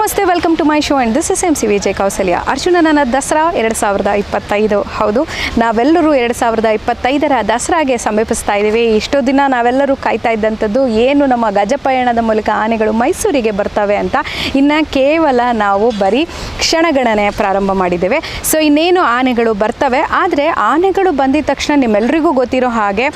ನಮಸ್ತೆ welcome to my show and this is M C Vijay Kausalya ಅರ್ಜುನನ ದಸರಾ ಎರಡು ಸಾವಿರದ ಇಪ್ಪತ್ತೈದು. ಹೌದು, ನಾವೆಲ್ಲರೂ ಎರಡು ಸಾವಿರದ ಇಪ್ಪತ್ತೈದರ ದಸರಾಗೆ ಸಮೀಪಿಸ್ತಾ ಇದ್ದೀವಿ. ಇಷ್ಟೋ ದಿನ ನಾವೆಲ್ಲರೂ ಕಾಯ್ತಾ ಇದ್ದಂಥದ್ದು ಏನು ನಮ್ಮ ಗಜಪಯಣದ ಮೂಲಕ ಆನೆಗಳು ಮೈಸೂರಿಗೆ ಬರ್ತವೆ ಅಂತ ಇನ್ನು ಕೇವಲ ನಾವು ಬರೀ ಕ್ಷಣಗಣನೆ ಪ್ರಾರಂಭ ಮಾಡಿದ್ದೇವೆ. ಸೊ ಇನ್ನೇನು ಆನೆಗಳು ಬರ್ತವೆ. ಆದರೆ ಆನೆಗಳು ಬಂದಿದ ತಕ್ಷಣ ನಿಮ್ಮೆಲ್ಲರಿಗೂ ಗೊತ್ತಿರೋ ಹಾಗೆ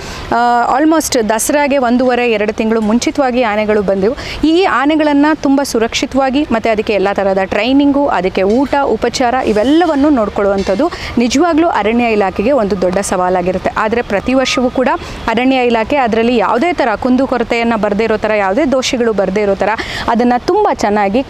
ಆಲ್ಮೋಸ್ಟ್ ದಸರಾಗೆ ಒಂದೂವರೆ, ಎರಡು ತಿಂಗಳು ಮುಂಚಿತವಾಗಿ ಆನೆಗಳು ಬಂದವು. ಈ ಆನೆಗಳನ್ನು ತುಂಬ ಸುರಕ್ಷಿತವಾಗಿ ಮತ್ತು ಅದಕ್ಕೆ ಎಲ್ಲ ಥರದ ಟ್ರೈನಿಂಗು, ಅದಕ್ಕೆ ಊಟ, ಉಪಚಾರ ಇವೆಲ್ಲವನ್ನು ನೋಡ್ಕೊಳ್ಳುವಂಥದ್ದು ನಿಜವಾಗ್ಲೂ ಅರಣ್ಯ ಇಲಾಖೆಗೆ ಒಂದು ದೊಡ್ಡ ಸವಾಲಾಗಿರುತ್ತೆ. ಆದರೆ ಪ್ರತಿ ವರ್ಷವೂ ಕೂಡ ಅರಣ್ಯ ಇಲಾಖೆ ಅದರಲ್ಲಿ ಯಾವುದೇ ಥರ ಕುಂದುಕೊರತೆಯನ್ನು ಬರದೇ ಇರೋ ಥರ, ಯಾವುದೇ ದೋಷಗಳು ಬರದೇ ಇರೋ ಥರ ಅದನ್ನು ತುಂಬ ಚೆನ್ನಾಗಿ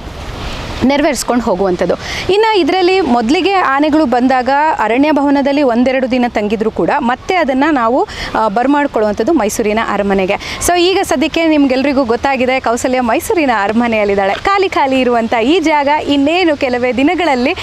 ನೆರವೇರಿಸ್ಕೊಂಡು ಹೋಗುವಂಥದ್ದು. ಇನ್ನು ಇದರಲ್ಲಿ ಮೊದಲಿಗೆ ಆನೆಗಳು ಬಂದಾಗ ಅರಣ್ಯ ಭವನದಲ್ಲಿ ಒಂದೆರಡು ದಿನ ತಂಗಿದ್ರು ಕೂಡ ಮತ್ತೆ ಅದನ್ನು ನಾವು ಬರ್ಮಾಡ್ಕೊಳ್ಳುವಂಥದ್ದು ಮೈಸೂರಿನ ಅರಮನೆಗೆ. ಸೊ ಈಗ ಸದ್ಯಕ್ಕೆ ನಿಮ್ಗೆಲ್ರಿಗೂ ಗೊತ್ತಾಗಿದೆ ಕೌಸಲ್ಯ ಮೈಸೂರಿನ ಅರಮನೆಯಲ್ಲಿದ್ದಾಳೆ. ಖಾಲಿ ಖಾಲಿ ಇರುವಂಥ ಈ ಜಾಗ ಇನ್ನೇನು ಕೆಲವೇ ದಿನಗಳಲ್ಲಿ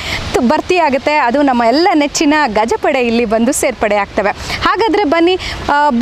ಭರ್ತಿಯಾಗುತ್ತೆ. ಅದು ನಮ್ಮ ಎಲ್ಲ ನೆಚ್ಚಿನ ಗಜಪಡೆ ಇಲ್ಲಿ ಬಂದು ಸೇರ್ಪಡೆ ಆಗ್ತವೆ. ಹಾಗಾದರೆ ಬನ್ನಿ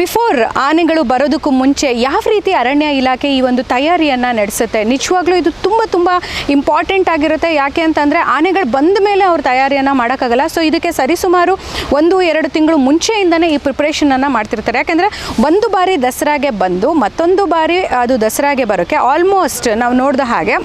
ಬಿಫೋರ್ ಆನೆಗಳು ಬರೋದಕ್ಕೂ ಮುಂಚೆ ಯಾವ ರೀತಿ ಅರಣ್ಯ ಇಲಾಖೆ ಈ ಒಂದು ತಯಾರಿಯನ್ನು ನಡೆಸುತ್ತೆ? ನಿಜವಾಗ್ಲೂ ಇದು ತುಂಬ ತುಂಬ ಇಂಪಾರ್ಟೆಂಟ್ ಆಗಿರುತ್ತೆ. ಯಾಕೆ ಅಂತಂದರೆ ಆನೆಗಳು ಬಂದ ಮೇಲೆ ಅವ್ರು ತಯಾರಿಯನ್ನು ಮಾಡೋಕ್ಕಾಗಲ್ಲ. ಸೊ ಇದಕ್ಕೆ ಸರಿಸುಮಾರು ಒಂದು, ಎರಡು ತಿಂಗಳು ಮುಂಚೆಯಿಂದನೇ ಈ ಪ್ರಿಪ್ರೇಷನನ್ನು ಮಾಡ್ತಿರ್ತಾರೆ. ಯಾಕೆಂದರೆ ಒಂದು ಬಾರಿ ದಸರಾಗೆ ಬಂದು ಮತ್ತೊಂದು ಬಾರಿ ಅದು ದಸರಾಗೆ ಬರೋಕ್ಕೆ ಆಲ್ಮೋಸ್ಟ್ ನಾವು ನೋಡಿದ ಹಾಗೆ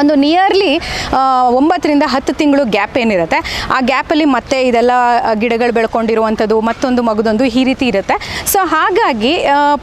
ಒಂದು ನಿಯರ್ಲಿ ಒಂಬತ್ತರಿಂದ ಹತ್ತು ತಿಂಗಳು ಗ್ಯಾಪ್ ಏನಿರುತ್ತೆ. ಆ ಗ್ಯಾಪಲ್ಲಿ ಮತ್ತೆ ಇದೆಲ್ಲ ಗಿಡಗಳು ಬೆಳ್ಕೊಂಡಿರುವಂಥದ್ದು, ಮತ್ತೊಂದು ಮಗದೊಂದು ಈ ರೀತಿ ಇರುತ್ತೆ. ಸೊ ಹಾಗಾಗಿ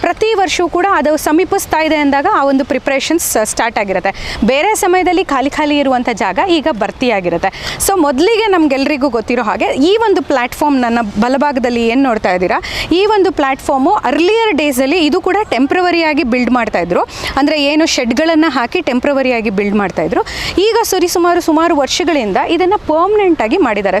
ಪ್ರತಿ ವರ್ಷವೂ ಕೂಡ ಅದು ಸಮೀಪಿಸ್ತಾ ಇದೆ ಅಂದಾಗ ಆ ಒಂದು ಪ್ರಿಪ್ರೇಷನ್ಸ್ ಸ್ಟಾರ್ಟ್ ಆಗಿರುತ್ತೆ. ಬೇರೆ ಸಮಯದಲ್ಲಿ ಖಾಲಿ ಖಾಲಿ ಇರುವಂಥ ಜಾಗ ಈಗ ಭರ್ತಿಯಾಗಿರುತ್ತೆ. ಸೊ ಮೊದಲಿಗೆ ನಮಗೆಲ್ಲರಿಗೂ ಗೊತ್ತಿರೋ ಹಾಗೆ, ಈ ಒಂದು ಪ್ಲ್ಯಾಟ್ಫಾರ್ಮ್ ನನ್ನ ಬಲಭಾಗದಲ್ಲಿ ಏನು ನೋಡ್ತಾ ಇದ್ದೀರಾ? ಈ ಒಂದು ಪ್ಲ್ಯಾಟ್ಫಾರ್ಮು ಅರ್ಲಿಯರ್ ಡೇಸಲ್ಲಿ ಇದು ಕೂಡ ಟೆಂಪ್ರವರಿಯಾಗಿ ಬಿಲ್ಡ್ ಮಾಡ್ತಾ ಇದ್ರು. ಅಂದರೆ ಏನು ಶೆಡ್ಗಳನ್ನು ಹಾಕಿ ಟೆಂಪ್ರವರಿಯಾಗಿ ಬಿಲ್ಡ್ ಮಾಡ್ತಾ ಇದ್ರು. ಈಗ ಸರಿ ಸುಮಾರು ಸುಮಾರು ವರ್ಷಗಳಿಂದ ಇದನ್ನು ಪರ್ಮನೆಂಟ್ ಆಗಿ ಮಾಡಿದ್ದಾರೆ.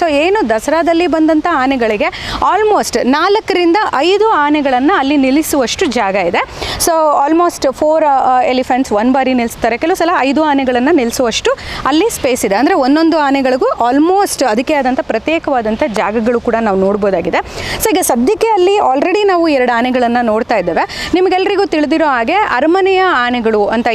ಸೊ ಏನು ದಸರಾದಲ್ಲಿ ಬಂದಂಥ ಆನೆಗಳಿಗೆ ಆಲ್ಮೋಸ್ಟ್ ನಾಲ್ಕರಿಂದ ಐದು ಆನೆಗಳನ್ನು ಅಲ್ಲಿ ನಿಲ್ಲಿಸುವಷ್ಟು ಜಾಗ ಇದೆ. So almost four elephants one ಬಾರಿ ನಿಲ್ಲಿಸ್ತಾರೆ ಕೆಲವು ಸಲ ಐದು ಆನೆಗಳನ್ನು ನಿಲ್ಲಿಸುವಷ್ಟು ಅಲ್ಲಿ ಸ್ಪೇಸ್ ಇದೆ. ಅಂದರೆ ಒಂದೊಂದು ಆನೆಗಳಿಗೂ ಆಲ್ಮೋಸ್ಟ್ ಅದಕ್ಕೆ ಆದಂಥ ಪ್ರತ್ಯೇಕವಾದಂಥ ಜಾಗಗಳು ಕೂಡ ನಾವು ನೋಡ್ಬೋದಾಗಿದೆ. ಸೊ ಈಗ ಸದ್ಯಕ್ಕೆ ಅಲ್ಲಿ ಆಲ್ರೆಡಿ ನಾವು ಎರಡು ಆನೆಗಳನ್ನು ನೋಡ್ತಾ ಇದ್ದೇವೆ. ನಿಮಗೆಲ್ಲರಿಗೂ ತಿಳಿದಿರೋ ಹಾಗೆ ಅರಮನೆಯ ಆನೆಗಳು ಅಂತ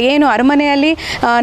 ಏನು ಅರಮನೆಯಲ್ಲಿ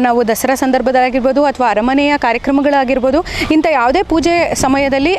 ನಾವು ದಸರಾ ಸಂದರ್ಭದಲ್ಲಾಗಿರ್ಬೋದು ಅಥವಾ ಅರಮನೆಯ ಕಾರ್ಯಕ್ರಮಗಳಾಗಿರ್ಬೋದು, ಇಂಥ ಯಾವುದೇ ಪೂಜೆ ಸಮಯದಲ್ಲಿ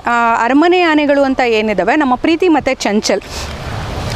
ಅರಮನೆ ಆನೆಗಳು ಅಂತ ಏನಿದ್ದಾವೆ ನಮ್ಮ ಪ್ರೀತಿ ಮತ್ತು ಚಂಚಲ್.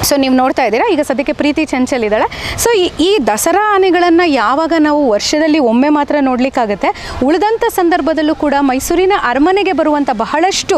ಸೊ ನೀವು ನೋಡ್ತಾ ಇದ್ದೀರಾ, ಈಗ ಸದ್ಯಕ್ಕೆ ಪ್ರೀತಿ ಚಂಚಲ್ ಇದ್ದಾಳೆ ಸೊ ಈ ದಸರಾ ಆನೆಗಳನ್ನು ಯಾವಾಗ ನಾವು ವರ್ಷದಲ್ಲಿ ಒಮ್ಮೆ ಮಾತ್ರ ನೋಡಲಿಕ್ಕಾಗುತ್ತೆ. ಉಳಿದಂಥ ಸಂದರ್ಭದಲ್ಲೂ ಕೂಡ ಮೈಸೂರಿನ ಅರಮನೆಗೆ ಬರುವಂಥ ಬಹಳಷ್ಟು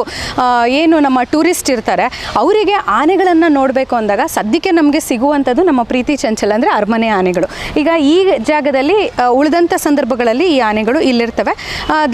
ಏನು ನಮ್ಮ ಟೂರಿಸ್ಟ್ ಇರ್ತಾರೆ, ಅವರಿಗೆ ಆನೆಗಳನ್ನು ನೋಡಬೇಕು ಅಂದಾಗ ಸದ್ಯಕ್ಕೆ ನಮಗೆ ಸಿಗುವಂಥದ್ದು ನಮ್ಮ ಪ್ರೀತಿ ಚಂಚಲ್ ಅಂದರೆ ಅರಮನೆ ಆನೆಗಳು. ಈಗ ಈ ಜಾಗದಲ್ಲಿ ಉಳಿದಂಥ ಸಂದರ್ಭಗಳಲ್ಲಿ ಈ ಆನೆಗಳು ಇಲ್ಲಿರ್ತವೆ.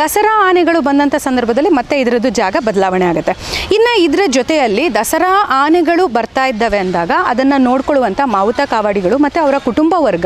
ದಸರಾ ಆನೆಗಳು ಬಂದಂಥ ಸಂದರ್ಭದಲ್ಲಿ ಮತ್ತೆ ಇದರದ್ದು ಜಾಗ ಬದಲಾವಣೆ ಆಗುತ್ತೆ. ಇನ್ನು ಇದರ ಜೊತೆಯಲ್ಲಿ ದಸರಾ ಆನೆಗಳು ಬರ್ತಾ ಇದ್ದಾವೆ ಅಂದಾಗ ಅದನ್ನು ನೋಡ್ಕೊಳ್ಳುವಂಥ ಮಾವುತ ಕಾವಾಡಿಗಳು ಮತ್ತು ಅವರ ಕುಟುಂಬ ವರ್ಗ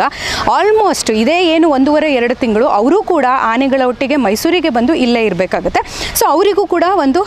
ಆಲ್ಮೋಸ್ಟ್ ಇದೇ ಏನು ಒಂದೂವರೆ, ಎರಡು ತಿಂಗಳು ಅವರು ಕೂಡ ಆನೆಗಳ ಒಟ್ಟಿಗೆ ಮೈಸೂರಿಗೆ ಬಂದು ಇಲ್ಲೇ ಇರಬೇಕಾಗುತ್ತೆ. ಸೊ ಅವರಿಗೂ ಕೂಡ ಒಂದು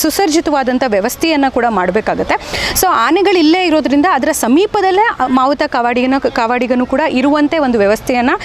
ಸುಸರ್ಜಿತವಾದಂಥ ವ್ಯವಸ್ಥೆಯನ್ನು ಕೂಡ ಮಾಡಬೇಕಾಗುತ್ತೆ. ಸೊ ಆನೆಗಳು ಇಲ್ಲೇ ಇರೋದ್ರಿಂದ ಅದರ ಸಮೀಪದಲ್ಲೇ ಮಾವುತ ಕಾವಾಡಿಗನ ಕಾವಾಡಿಗನು ಕೂಡ ಇರುವಂತೆ ಒಂದು ವ್ಯವಸ್ಥೆಯನ್ನು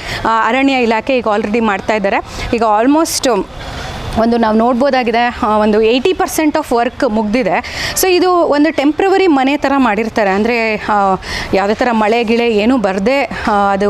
ಅರಣ್ಯ ಇಲಾಖೆ ಈಗ ಆಲ್ರೆಡಿ ಮಾಡ್ತಾ ಇದ್ದಾರೆ. ಈಗ ಆಲ್ಮೋಸ್ಟ್ ಒಂದು ನಾವು ನೋಡ್ಬೋದಾಗಿದೆ ಒಂದು ಏಯ್ಟಿ ಪರ್ಸೆಂಟ್ ಆಫ್ ವರ್ಕ್ ಮುಗ್ದಿದೆ. ಸೊ ಇದು ಒಂದು ಟೆಂಪ್ರವರಿ ಮನೆ ಥರ ಮಾಡಿರ್ತಾರೆ. ಅಂದರೆ ಯಾವುದೇ ಥರ ಮಳೆ ಗಿಳೆ ಏನೂ ಬರದೆ ಅದು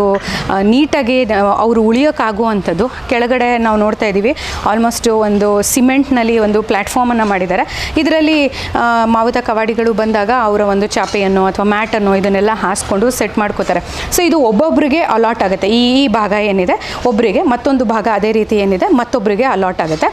ನೀಟಾಗಿ ಅವರು ಉಳಿಯೋಕ್ಕಾಗುವಂಥದ್ದು. ಕೆಳಗಡೆ ನಾವು ನೋಡ್ತಾ ಇದ್ದೀವಿ ಆಲ್ಮೋಸ್ಟ್ ಒಂದು ಸಿಮೆಂಟ್ನಲ್ಲಿ ಒಂದು ಪ್ಲ್ಯಾಟ್ಫಾರ್ಮನ್ನು ಮಾಡಿದ್ದಾರೆ. ಇದರಲ್ಲಿ ಮಾವುತ ಕವಾಡಿಗಳು ಬಂದಾಗ ಅವರ ಒಂದು ಚಾಪೆಯನ್ನು ಅಥವಾ ಮ್ಯಾಟನ್ನು ಇದನ್ನೆಲ್ಲ ಹಾಸ್ಕೊಂಡು ಸೆಟ್ ಮಾಡ್ಕೋತಾರೆ. ಸೊ ಇದು ಒಬ್ಬೊಬ್ಬರಿಗೆ ಅಲಾಟ್ ಆಗುತ್ತೆ. ಈ ಈ ಭಾಗ ಏನಿದೆ ಒಬ್ಬರಿಗೆ ಮತ್ತೊಂದು ಭಾಗ ಅದೇ ರೀತಿ ಏನಿದೆ ಮತ್ತೊಬ್ಬರಿಗೆ ಅಲಾಟ್ ಆಗುತ್ತೆ.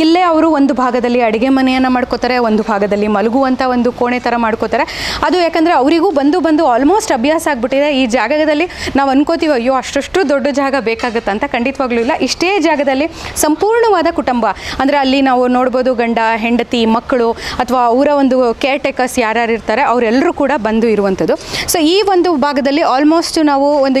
ಇಲ್ಲೇ ಅವರು ಒಂದು ಭಾಗದಲ್ಲಿ ಅಡುಗೆ ಮನೆಯನ್ನು ಮಾಡ್ಕೋತಾರೆ, ಒಂದು ಭಾಗದಲ್ಲಿ ಮಲಗುವಂಥ ಒಂದು ಕೋಣೆ ಥರ ಮಾಡ್ಕೋತಾರೆ. ಅದು ಯಾಕಂದರೆ ಅವರಿಗೂ ಬಂದು ಬಂದು ಆಲ್ಮೋಸ್ಟ್ ಅಭ್ಯಾಸ ಆಗಿಬಿಟ್ಟಿದೆ. ಈ ಜಾಗದಲ್ಲಿ ನಾವು ಅನ್ಕೋತೀವಿ, ಅಯ್ಯೋ, ಅಷ್ಟಷ್ಟು ದೊಡ್ಡ ಜಾಗ ಬೇಕಾಗುತ್ತೆ ಅಂತ ಖಂಡಿತವಾಗ್ಲೂ ಇಲ್ಲ. ಇಷ್ಟೇ ಜಾಗದಲ್ಲಿ ಸಂಪೂರ್ಣವಾದ ಕುಟುಂಬ, ಅಂದರೆ ಅಲ್ಲಿ ನಾವು ನೋಡ್ಬೋದು ಗಂಡ, ಹೆಂಡತಿ, ಮಕ್ಕಳು, ಅಥವಾ ಅವರ ಒಂದು ಕೇರ್ ಟೇಕರ್ಸ್ ಯಾರ್ಯಾರು ಇರ್ತಾರೆ ಅವರೆಲ್ಲರೂ ಕೂಡ ಬಂದು ಇರುವಂಥದ್ದು. ಸೊ ಈ ಒಂದು ಭಾಗದಲ್ಲಿ ಆಲ್ಮೋಸ್ಟ್ ನಾವು ಒಂದು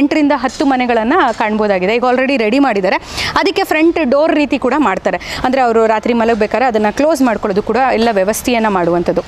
ಎಂಟರಿಂದ ಹತ್ತು ಮನೆಗಳನ್ನು ಕಾಣ್ಬೋದಾಗಿದೆ. ಈಗ ಆಲ್ರೆಡಿ ರೆಡಿ ಮಾಡಿದ್ದಾರೆ. ಅದಕ್ಕೆ ಫ್ರಂಟ್ ಡೋರ್ ರೀತಿ ಕೂಡ ಮಾಡ್ತಾರೆ. ಅಂದರೆ ಅವರು ರಾತ್ರಿ ಮಲಗಬೇಕಾದ್ರೆ ಅದನ್ನು ಕ್ಲೋಸ್ ಮಾಡ್ಕೊಳ್ಳೋದು ಕೂಡ ಎಲ್ಲ ವ್ಯವಸ್ಥೆಯನ್ನು ಮಾಡುವಂಥದ್ದು.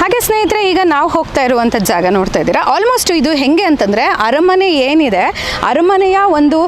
ಹಾಗೆ ಸ್ನೇಹಿತರೆ, ಈಗ ನಾವು ಹೋಗ್ತಾ ಇರುವಂಥ ಜಾಗ ನೋಡ್ತಾ ಇದ್ದೀರಾ. ಆಲ್ಮೋಸ್ಟ್ ಇದು ಹೆಂಗೆ ಅಂತಂದರೆ ಅರಮನೆ ಏನಿದೆ, ಅರಮನೆಯ ಒಂದು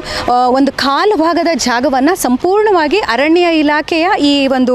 ಒಂದು ಕಾಲು ಭಾಗದ ಜಾಗವನ್ನು ಸಂಪೂರ್ಣವಾಗಿ ಅರಣ್ಯ ಇಲಾಖೆಯ ಈ ಒಂದು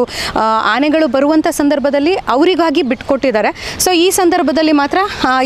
ಆನೆಗಳು ಬರುವಂಥ ಸಂದರ್ಭದಲ್ಲಿ ಅವರಿಗಾಗಿ ಬಿಟ್ಕೊಟ್ಟಿದ್ದಾರೆ. ಸೊ ಈ ಸಂದರ್ಭದಲ್ಲಿ ಮಾತ್ರ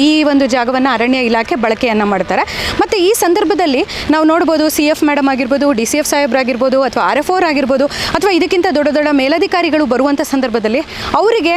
ಈ ಒಂದು ಜಾಗವನ್ನು ಅರಣ್ಯ ಇಲಾಖೆ ಬಳಕೆಯನ್ನು ಮಾಡ್ತಾರೆ. ಮತ್ತು ಈ ಸಂದರ್ಭದಲ್ಲಿ ನಾವು ನೋಡ್ಬೋದು ಸಿ ಎಫ್ ಮೇಡಮ್ ಆಗಿರ್ಬೋದು, ಡಿ ಸಿ ಎಫ್ ಸಾಹೇಬ್ರಾಗಿರ್ಬೋದು ಅಥವಾ ಆರ್ ಎಫ್ ಓರ್ ಆಗಿರ್ಬೋದು, ಅಥವಾ ಇದಕ್ಕಿಂತ ದೊಡ್ಡ ದೊಡ್ಡ ಮೇಲಧಿಕಾರಿಗಳು ಬರುವಂಥ ಸಂದರ್ಭದಲ್ಲಿ ಅವರಿಗೆ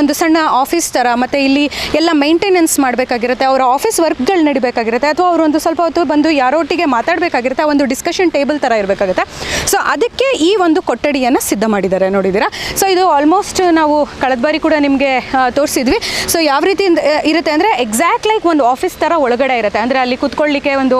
ಒಂದು ಸಣ್ಣ ಆಫೀಸ್ ಥರ ಮತ್ತು ಇಲ್ಲಿ ಎಲ್ಲ ಮೇಂಟೆನೆನ್ಸ್ ಮಾಡಬೇಕಾಗಿರುತ್ತೆ, ಅವರ ಆಫೀಸ್ ವರ್ಕ್ಗಳು ನಡಿಬೇಕಾಗಿರುತ್ತೆ, ಅಥವಾ ಅವರು ಒಂದು ಸ್ವಲ್ಪ ಹೊತ್ತು ಬಂದು ಯಾರೊಟ್ಟಿಗೆ ಮಾತಾಡಬೇಕಾಗಿರುತ್ತೆ ಒಂದು ಡಿಸ್ಕಷನ್ ಟೇಬಲ್ ಥರ ಇರಬೇಕಾಗುತ್ತೆ. ಸೊ ಅದಕ್ಕೆ ಈ ಒಂದು ಕೊಠಡಿಯನ್ನು ಸಿದ್ಧ ಮಾಡಿದ್ದಾರೆ ನೋಡಿದ್ದೀರಾ? ಸೊ ಇದು ಆಲ್ಮೋಸ್ಟ್ ನಾವು ಕಳೆದ ಬಾರಿ ಕೂಡ ನಿಮಗೆ ತೋರಿಸಿದ್ವಿ. ಸೊ ಯಾವ ರೀತಿ ಇರುತ್ತೆ ಅಂದರೆ ಎಕ್ಸಾಕ್ಟ್ ಲೈಕ್ ಒಂದು ಆಫೀಸ್ ಥರ ಒಳಗಡೆ ಇರುತ್ತೆ. ಅಂದರೆ ಅಲ್ಲಿ ಕುತ್ಕೊಳ್ಳಿಕ್ಕೆ ಒಂದು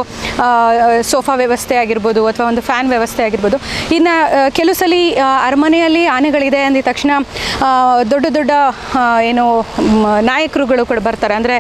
ಸೋಫಾ ವ್ಯವಸ್ಥೆ ಆಗಿರ್ಬೋದು, ಅಥವಾ ಒಂದು ಫ್ಯಾನ್ ವ್ಯವಸ್ಥೆ ಆಗಿರ್ಬೋದು. ಇನ್ನು ಕೆಲವು ಸಲ ಅರಮನೆಯಲ್ಲಿ ಆನೆಗಳಿದೆ ಅಂದಿದ ತಕ್ಷಣ ದೊಡ್ಡ ದೊಡ್ಡ ಏನು ನಾಯಕರುಗಳು ಕೂಡ ಬರ್ತಾರೆ. ಅಂದರೆ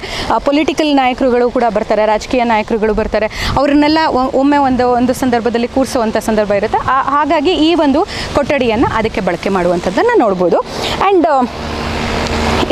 ಪೊಲಿಟಿಕಲ್ ನಾಯಕರುಗಳು ಕೂಡ ಬರ್ತಾರೆ, ರಾಜಕೀಯ ನಾಯಕರುಗಳು ಬರ್ತಾರೆ. ಅವ್ರನ್ನೆಲ್ಲ ಒಮ್ಮೆ ಒಂದು ಒಂದು ಸಂದರ್ಭದಲ್ಲಿ ಕೂರಿಸುವಂಥ ಸಂದರ್ಭ ಇರುತ್ತೆ. ಹಾಗಾಗಿ ಈ ಒಂದು ಕೊಠಡಿಯನ್ನು ಅದಕ್ಕೆ ಬಳಕೆ ಮಾಡುವಂಥದ್ದನ್ನು ನೋಡ್ಬೋದು. ಆ್ಯಂಡ್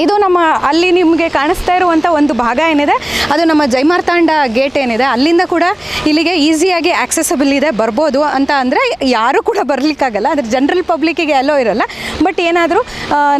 ಇದು ನಮ್ಮ ಅಲ್ಲಿ ನಿಮಗೆ ಕಾಣಿಸ್ತಾ ಇರುವಂಥ ಒಂದು ಭಾಗ ಏನಿದೆ? ಅದು ನಮ್ಮ ಜೈಮಾರ್ತಾಂಡ ಗೇಟ್ ಏನಿದೆ? ಅಲ್ಲಿಂದ ಕೂಡ ಇಲ್ಲಿಗೆ ಈಸಿಯಾಗಿ ಆಕ್ಸೆಸಬಲ್ ಇದೆ, ಬರ್ಬೋದು ಅಂತ ಅಂದರೆ ಯಾರೂ ಕೂಡ ಬರಲಿಕ್ಕಾಗಲ್ಲ. ಅಂದರೆ ಜನರಲ್ ಪಬ್ಲಿಕ್ಕಿಗೆ ಎಲ್ಲೋ ಇರಲ್ಲ. ಬಟ್ ಏನಾದರೂ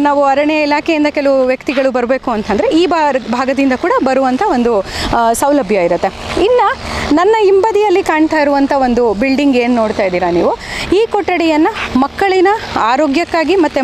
ನಾವು ಅರಣ್ಯ ಇಲಾಖೆಯಿಂದ ಕೆಲವು ವ್ಯಕ್ತಿಗಳು ಬರಬೇಕು ಅಂತಂದರೆ ಈ ಭಾಗದಿಂದ ಕೂಡ ಬರುವಂಥ ಒಂದು ಸೌಲಭ್ಯ ಇರುತ್ತೆ. ಇನ್ನು ನನ್ನ ಹಿಂಬದಿಯಲ್ಲಿ ಕಾಣ್ತಾ ಇರುವಂಥ ಒಂದು ಬಿಲ್ಡಿಂಗ್ ಏನು ನೋಡ್ತಾ ಇದ್ದೀರಾ ನೀವು? ಈ ಕೊಠಡಿಯನ್ನು ಮಕ್ಕಳಿನ ಆರೋಗ್ಯಕ್ಕಾಗಿ ಮತ್ತು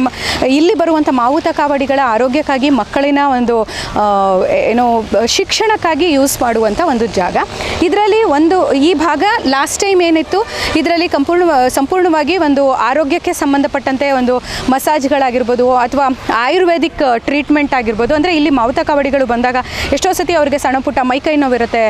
ಇಲ್ಲಿ ಬರುವಂಥ ಮಾವುತ ಕಾವಡಿಗಳ ಆರೋಗ್ಯಕ್ಕಾಗಿ ಮಕ್ಕಳಿನ ಒಂದು ಏನೋ ಶಿಕ್ಷಣಕ್ಕಾಗಿ ಯೂಸ್ ಮಾಡುವಂಥ ಒಂದು ಜಾಗ. ಇದರಲ್ಲಿ ಒಂದು, ಈ ಭಾಗ ಲಾಸ್ಟ್ ಟೈಮ್ ಏನಿತ್ತು, ಇದರಲ್ಲಿ ಸಂಪೂರ್ಣ, ಸಂಪೂರ್ಣವಾಗಿ ಒಂದು ಆರೋಗ್ಯಕ್ಕೆ ಸಂಬಂಧಪಟ್ಟಂತೆ ಒಂದು ಮಸಾಜ್ಗಳಾಗಿರ್ಬೋದು ಅಥವಾ ಆಯುರ್ವೇದಿಕ್ ಟ್ರೀಟ್ಮೆಂಟ್ ಆಗಿರ್ಬೋದು. ಅಂದರೆ ಇಲ್ಲಿ ಮಾವುತ ಕವಡಿಗಳು ಬಂದಾಗ ಎಷ್ಟೋ ಸತಿ ಅವರಿಗೆ ಸಣ್ಣ ಪುಟ್ಟ ಮೈಕೈ ನೋವಿರುತ್ತೆ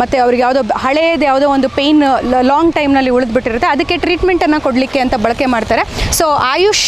ಮತ್ತು ಅವ್ರಿಗೆ ಯಾವುದೋ ಹಳೆಯದು ಯಾವುದೋ ಒಂದು ಪೇಯ್ನ್ ಲಾಂಗ್ ಟೈಮ್ನಲ್ಲಿ ಉಳಿದ್ಬಿಟ್ಟಿರುತ್ತೆ. ಅದಕ್ಕೆ ಟ್ರೀಟ್ಮೆಂಟನ್ನು ಕೊಡಲಿಕ್ಕೆ ಅಂತ ಬಳಕೆ ಮಾಡ್ತಾರೆ. ಸೊ ಆಯುಷ್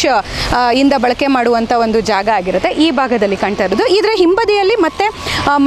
ಇಂದ ಬಳಕೆ ಮಾಡುವಂಥ ಒಂದು ಜಾಗ ಆಗಿರುತ್ತೆ. ಈ ಭಾಗದಲ್ಲಿ ಕಾಣ್ತಾ ಇರೋದು. ಇದರ ಹಿಂಬದಿಯಲ್ಲಿ ಮತ್ತೆ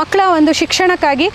ಮಕ್ಕಳ ಒಂದು ಶಿಕ್ಷಣಕ್ಕಾಗಿ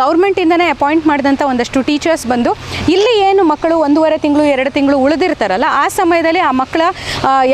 ಗೌರ್ಮೆಂಟಿಂದನೇ ಅಪಾಯಿಂಟ್ ಮಾಡಿದಂಥ ಒಂದಷ್ಟು ಟೀಚರ್ಸ್ ಬಂದು, ಇಲ್ಲಿ ಏನು ಮಕ್ಕಳು ಒಂದೂವರೆ ತಿಂಗಳು, ಎರಡು ತಿಂಗಳು ಉಳಿದಿರ್ತಾರಲ್ಲ, ಆ ಸಮಯದಲ್ಲಿ ಆ ಮಕ್ಕಳ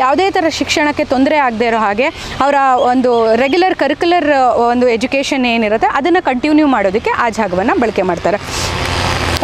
ಯಾವುದೇ ಥರ ಶಿಕ್ಷಣಕ್ಕೆ ತೊಂದರೆ ಆಗದೆ ಇರೋ ಹಾಗೆ, ಅವರ ಒಂದು ರೆಗ್ಯುಲರ್ ಕರಿಕ್ಯುಲರ್ ಒಂದು ಎಜುಕೇಷನ್ ಏನಿರುತ್ತೆ, ಅದನ್ನು ಕಂಟಿನ್ಯೂ ಮಾಡೋದಕ್ಕೆ ಆ ಜಾಗವನ್ನು ಬಳಕೆ ಮಾಡ್ತಾರೆ.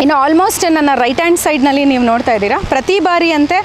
ಇನ್ನು ಆಲ್ಮೋಸ್ಟ್ ನನ್ನ ರೈಟ್ ಹ್ಯಾಂಡ್ ಸೈಡ್ನಲ್ಲಿ ನೀವು ನೋಡ್ತಾ ಇದ್ದೀರಾ. ಪ್ರತಿ ಬಾರಿಯಂತೆ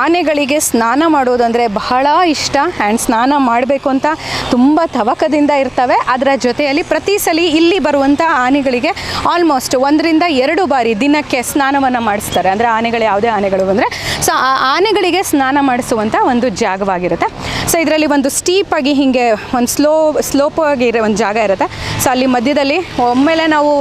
ಆನೆಗಳಿಗೆ ಸ್ನಾನ ಮಾಡೋದಂದರೆ ಬಹಳ ಇಷ್ಟ. ಆ್ಯಂಡ್ ಸ್ನಾನ ಮಾಡಬೇಕು ಅಂತ ತುಂಬ ತವಕದಿಂದ ಇರ್ತವೆ. ಅದರ ಜೊತೆಯಲ್ಲಿ ಪ್ರತಿ ಸಲ ಇಲ್ಲಿ ಬರುವಂಥ ಆನೆಗಳಿಗೆ ಆಲ್ಮೋಸ್ಟ್ ಒಂದರಿಂದ ಎರಡು ಬಾರಿ ದಿನಕ್ಕೆ ಸ್ನಾನವನ್ನು ಮಾಡಿಸ್ತಾರೆ. ಅಂದರೆ ಆನೆಗಳು ಯಾವುದೇ ಆನೆಗಳು ಬಂದರೆ. ಸೊ ಆ ಆನೆಗಳಿಗೆ ಸ್ನಾನ ಮಾಡಿಸುವಂಥ ಒಂದು ಜಾಗವಾಗಿರುತ್ತೆ. ಸೊ ಇದರಲ್ಲಿ ಒಂದು ಸ್ಟೀಪಾಗಿ ಹೀಗೆ ಒಂದು ಸ್ಲೋ ಸ್ಲೋಪ್ ಆಗಿ ಒಂದು ಜಾಗ ಇರುತ್ತೆ. ಸೊ ಅಲ್ಲಿ ಮಧ್ಯದಲ್ಲಿ ಒಮ್ಮೆಲೆ ನಾವು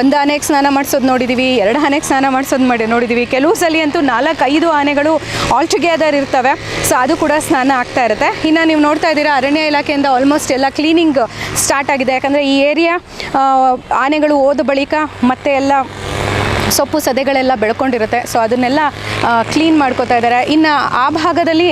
ಒಂದು ಆನೆಗೆ ಸ್ನಾನ ಮಾಡಿಸೋದು ನೋಡಿದ್ದೀವಿ ಎರಡು ಆನೆಗೆ ಸ್ನಾನ ಮಾಡಿಸೋದು ಮಾಡಿ ನೋಡಿದ್ದೀವಿ ಕೆಲವು ಸಲ ಅಂತೂ ನಾಲ್ಕು ಆನೆಗಳು ಆಲ್ ಟುಗೆದರ್ ಇರ್ತವೆ. ಸೊ ಅದು ಕೂಡ ಸ್ನಾನ ಆಗ್ತಾ ಇರುತ್ತೆ. ಇನ್ನು ನೀವು ನೋಡ್ತಾ ಇದ್ದೀರಾ, ಅರಣ್ಯ ಇಲಾಖೆಯಿಂದ ಆಲ್ಮೋಸ್ಟ್ ಎಲ್ಲ ಕ್ಲೀನಿಂಗ್ ಸ್ಟಾರ್ಟ್ ಆಗಿದೆ. ಯಾಕಂದರೆ ಈ ಏರಿಯಾ ಆನೆಗಳು ಹೋದ ಬಳಿಕ ಮತ್ತೆ ಎಲ್ಲ ಸೊಪ್ಪು ಸದೆಗಳೆಲ್ಲ ಬೆಳ್ಕೊಂಡಿರುತ್ತೆ. ಸೊ ಅದನ್ನೆಲ್ಲ ಕ್ಲೀನ್ ಮಾಡ್ಕೋತಾ ಇದ್ದಾರೆ. ಇನ್ನು ಆ ಭಾಗದಲ್ಲಿ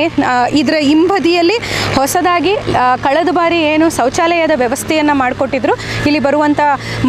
ಇದರ ಹಿಂಬದಿಯಲ್ಲಿ ಹೊಸದಾಗಿ ಕಳೆದ ಬಾರಿ ಏನು ಶೌಚಾಲಯದ ವ್ಯವಸ್ಥೆಯನ್ನು ಮಾಡಿಕೊಟ್ಟಿದ್ರು. ಇಲ್ಲಿ ಬರುವಂಥ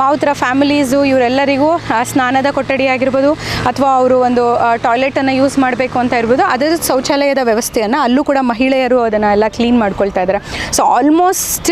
ಮಾವುತರ ಫ್ಯಾಮಿಲೀಸು ಇವರೆಲ್ಲರಿಗೂ ಸ್ನಾನದ ಕೊಠಡಿ ಆಗಿರ್ಬೋದು, ಅಥವಾ ಅವರು ಒಂದು ಟಾಯ್ಲೆಟನ್ನು ಯೂಸ್ ಮಾಡಬೇಕು ಅಂತ ಇರ್ಬೋದು ಅದರ ಶೌಚಾಲಯದ ವ್ಯವಸ್ಥೆಯನ್ನು ಅಲ್ಲೂ ಕೂಡ ಮಹಿಳೆಯರು ಅದನ್ನು ಎಲ್ಲ ಕ್ಲೀನ್ ಮಾಡ್ಕೊಳ್ತಾ ಇದ್ದಾರೆ. ಸೊ ಆಲ್ಮೋಸ್ಟ್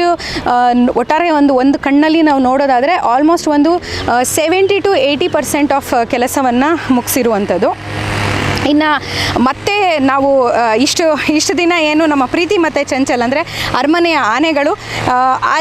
ಒಟ್ಟಾರೆ ಒಂದು ಒಂದು ಕಣ್ಣಲ್ಲಿ ನಾವು ನೋಡೋದಾದರೆ ಆಲ್ಮೋಸ್ಟ್ ಒಂದು seventy two eighty percent of ಕೆಲಸವನ್ನು ಮುಗಿಸಿರುವಂಥದ್ದು ಇನ್ನು ಮತ್ತೆ ನಾವು ಇಷ್ಟು ಇಷ್ಟು ದಿನ ಏನು ನಮ್ಮ ಪ್ರೀತಿ ಮತ್ತು ಚಂಚಲ್ ಅಂದರೆ ಅರಮನೆಯ ಆನೆಗಳು ಆ,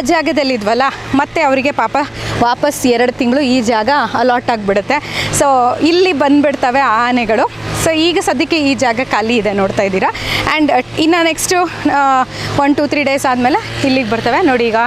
ಜಾಗದಲ್ಲಿದ್ವಲ್ಲ ಮತ್ತೆ ಅವರಿಗೆ ಪಾಪ ವಾಪಸ್ ಎರಡು ತಿಂಗಳು ಈ ಜಾಗ ಅಲಾಟ್ ಆಗಿಬಿಡುತ್ತೆ. ಸೊ ಇಲ್ಲಿ ಬಂದುಬಿಡ್ತವೆ ಆ ಆನೆಗಳು. ಸೊ ಈಗ ಸದ್ಯಕ್ಕೆ ಈ ಜಾಗ ಖಾಲಿ ಇದೆ ನೋಡ್ತಾ ಇದ್ದೀರಾ. ಆ್ಯಂಡ್ ಇನ್ನು next one two three days ಆದಮೇಲೆ ಇಲ್ಲಿಗೆ ಬರ್ತವೆ. ನೋಡಿ ಈಗ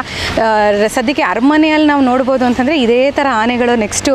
ಸದ್ಯಕ್ಕೆ ಅರಮನೆಯಲ್ಲಿ ನಾವು ನೋಡ್ಬೋದು ಅಂತಂದರೆ ಇದೇ ಥರ ಆನೆಗಳು ನೆಕ್ಸ್ಟು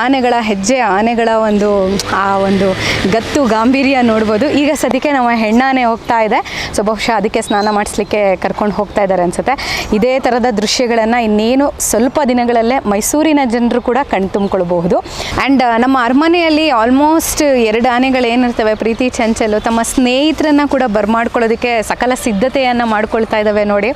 ಆನೆಗಳ ಹೆಜ್ಜೆ ಆನೆಗಳ ಒಂದು ಆ ಒಂದು ಗತ್ತು ಗಾಂಭೀರ್ಯ ನೋಡ್ಬೋದು. ಈಗ ಸದ್ಯಕ್ಕೆ ನಮ್ಮ ಹೆಣ್ಣಾನೆ ಹೋಗ್ತಾ ಇದೆ. ಸೊ ಬಹುಶಃ ಅದಕ್ಕೆ ಸ್ನಾನ ಮಾಡಿಸ್ಲಿಕ್ಕೆ ಕರ್ಕೊಂಡು ಹೋಗ್ತಾ ಇದ್ದಾರೆ ಅನ್ಸುತ್ತೆ. ಇದೇ ಥರದ ದೃಶ್ಯಗಳನ್ನು ಇನ್ನೇನು ಸ್ವಲ್ಪ ದಿನಗಳಲ್ಲೇ ಮೈಸೂರಿನ ಜನರು ಕೂಡ ಕಣ್ ತುಂಬಿಕೊಳ್ಬಹುದು. ಆ್ಯಂಡ್ ನಮ್ಮ ಅರಮನೆಯಲ್ಲಿ ಆಲ್ಮೋಸ್ಟ್ ಎರಡು ಆನೆಗಳು ಏನಿರ್ತವೆ, ಪ್ರೀತಿ ಚಂಚಲು, ತಮ್ಮ ಸ್ನೇಹಿತರನ್ನ ಕೂಡ ಬರ್ಮಾಡ್ಕೊಳ್ಳೋದಕ್ಕೆ ಸಕಲ ಸಿದ್ಧತೆಯನ್ನು ಮಾಡ್ಕೊಳ್ತಾ ಇದ್ದಾವೆ ನೋಡಿ.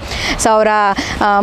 ಸೊ ಅವರ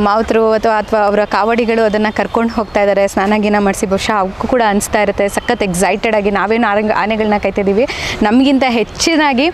ಮಾವತರು ಅಥವಾ ಅಥವಾ ಅವರ ಕಾವಡಿಗಳು ಅದನ್ನು ಕರ್ಕೊಂಡು ಹೋಗ್ತಾ ಇದ್ದಾರೆ ಸ್ನಾನ ಗೀನ ಮಾಡಿಸಿ ಬಹುಶಃ ಅವಕ್ಕೂ ಕೂಡ ಅನಿಸ್ತಾ ಇರುತ್ತೆ. ಸಖತ್ ಎಕ್ಸೈಟೆಡ್ ಆಗಿ ನಾವೇನು ಆನೆಗಳನ್ನ ಕಾಯ್ತಿದ್ದೀವಿ. ನಮಗಿಂತ ಹೆಚ್ಚಿನಾಗಿ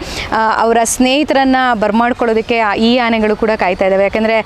ಅವರ ಸ್ನೇಹಿತರನ್ನು ಬರ್ಮಾಡ್ಕೊಳ್ಳೋದಕ್ಕೆ ಈ ಆನೆಗಳು ಕೂಡ ಕಾಯ್ತಾ ಇದ್ದಾವೆ ಯಾಕಂದರೆ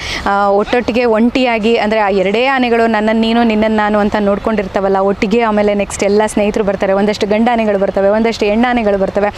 ಒಟ್ಟೊಟ್ಟಿಗೆ ಒಂಟಿಯಾಗಿ, ಅಂದರೆ ಆ ಎರಡೇ ಆನೆಗಳು ನನ್ನನ್ನು ನೀನು ನಿನ್ನನ್ನು ನಾನು ಅಂತ ನೋಡ್ಕೊಂಡಿರ್ತಾವಲ್ಲ, ಒಟ್ಟಿಗೆ ಆಮೇಲೆ ನೆಕ್ಸ್ಟ್ ಎಲ್ಲ ಸ್ನೇಹಿತರು ಬರ್ತಾರೆ. ಒಂದಷ್ಟು ಗಂಡ ಆನೆಗಳು ಬರ್ತವೆ, ಒಂದಷ್ಟು ಹೆಣ್ಣಾನೆಗಳು ಬರ್ತವೆ.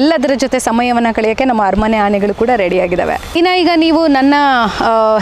ಎಲ್ಲದರ ಜೊತೆ ಸಮಯವನ್ನು ಕಳೆಯೋಕ್ಕೆ ನಮ್ಮ ಅರಮನೆ ಆನೆಗಳು ಕೂಡ ರೆಡಿಯಾಗಿದ್ದಾವೆ ಇನ್ನು ಈಗ ನೀವು ನನ್ನ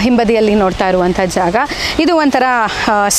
ಹಿಂಬದಿಯಲ್ಲಿ ನೋಡ್ತಾ ಇರುವಂಥ ಜಾಗ, ಇದು ಒಂಥರ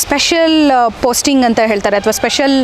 ಸ್ಪೆಷಲ್ ಪೋಸ್ಟಿಂಗ್ ಅಂತ ಹೇಳ್ತಾರೆ, ಅಥವಾ ಸ್ಪೆಷಲ್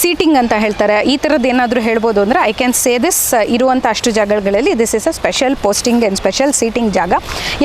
ಸೀಟಿಂಗ್ ಅಂತ ಹೇಳ್ತಾರೆ. ಈ ಥರದ್ದು ಏನಾದರೂ ಹೇಳ್ಬೋದು ಅಂದರೆ ಐ ಕ್ಯಾನ್ ಸೇ ದಿಸ್ ಇರುವಂಥ ಅಷ್ಟು ಜಾಗಗಳಲ್ಲಿ this is a special posting and special seating ಜಾಗ.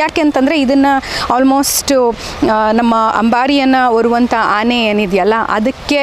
ಯಾಕೆ ಅಂತಂದರೆ ಇದನ್ನು ಆಲ್ಮೋಸ್ಟ್ ನಮ್ಮ ಅಂಬಾರಿಯನ್ನು ಹೊರುವಂಥ ಆನೆ ಏನಿದೆಯಲ್ಲ, ಅದಕ್ಕೆ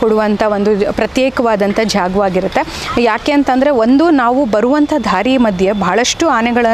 ಕೊಡುವಂಥ ಒಂದು ಪ್ರತ್ಯೇಕವಾದಂಥ ಜಾಗವಾಗಿರುತ್ತೆ. ಯಾಕೆ ಅಂತಂದರೆ ಒಂದು ನಾವು ಬರುವಂಥ ದಾರಿ ಮಧ್ಯೆ ಬಹಳಷ್ಟು ಆನೆಗಳ,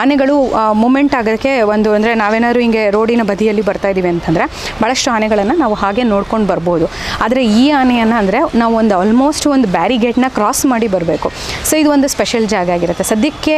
ಆನೆಗಳು ಮೂಮೆಂಟ್ ಆಗೋಕ್ಕೆ ಒಂದು ಅಂದರೆ ನಾವೇನಾದ್ರು ಹಿಂಗೆ ರೋಡಿನ ಬದಿಯಲ್ಲಿ ಬರ್ತಾ ಇದ್ದೀವಿ ಅಂತಂದರೆ ಭಾಳಷ್ಟು ಆನೆಗಳನ್ನು ನಾವು ಹಾಗೆ ನೋಡ್ಕೊಂಡು ಬರ್ಬೋದು. ಆದರೆ ಈ ಆನೆಯನ್ನು ಅಂದರೆ ನಾವು ಒಂದು ಆಲ್ಮೋಸ್ಟ್ ಒಂದು ಬ್ಯಾರಿಗೇಟ್ನ ಕ್ರಾಸ್ ಮಾಡಿ ಬರಬೇಕು. ಸೊ ಇದು ಒಂದು ಸ್ಪೆಷಲ್ ಜಾಗ ಆಗಿರುತ್ತೆ. ಸದ್ಯಕ್ಕೆ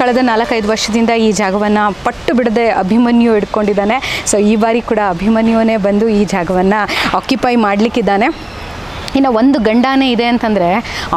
ಕಳೆದ ನಾಲ್ಕೈದು ವರ್ಷದಿಂದ ಈ ಜಾಗವನ್ನು ಪಟ್ಟು ಬಿಡದೆ ಅಭಿಮನ್ಯು ಇಟ್ಕೊಂಡಿದ್ದಾನೆ. ಸೊ ಈ ಬಾರಿ ಕೂಡ ಅಭಿಮನ್ಯುವನೇ ಬಂದು ಈ ಜಾಗವನ್ನು ಆಕ್ಯುಪೈ ಮಾಡಲಿಕ್ಕಿದ್ದಾನೆ. ಇನ್ನು ಒಂದು ಗಂಡಾನೆ ಇದೆ ಅಂತಂದರೆ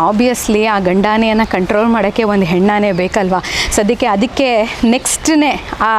ಆಬ್ವಿಯಸ್ಲಿ ಆ ಗಂಡಾನೆಯನ್ನು ಕಂಟ್ರೋಲ್ ಮಾಡೋಕ್ಕೆ ಒಂದು ಹೆಣ್ಣಾನೆ ಬೇಕಲ್ವಾ? ಸದ್ಯಕ್ಕೆ ಅದಕ್ಕೆ ನೆಕ್ಸ್ಟ್ನೇ ಆ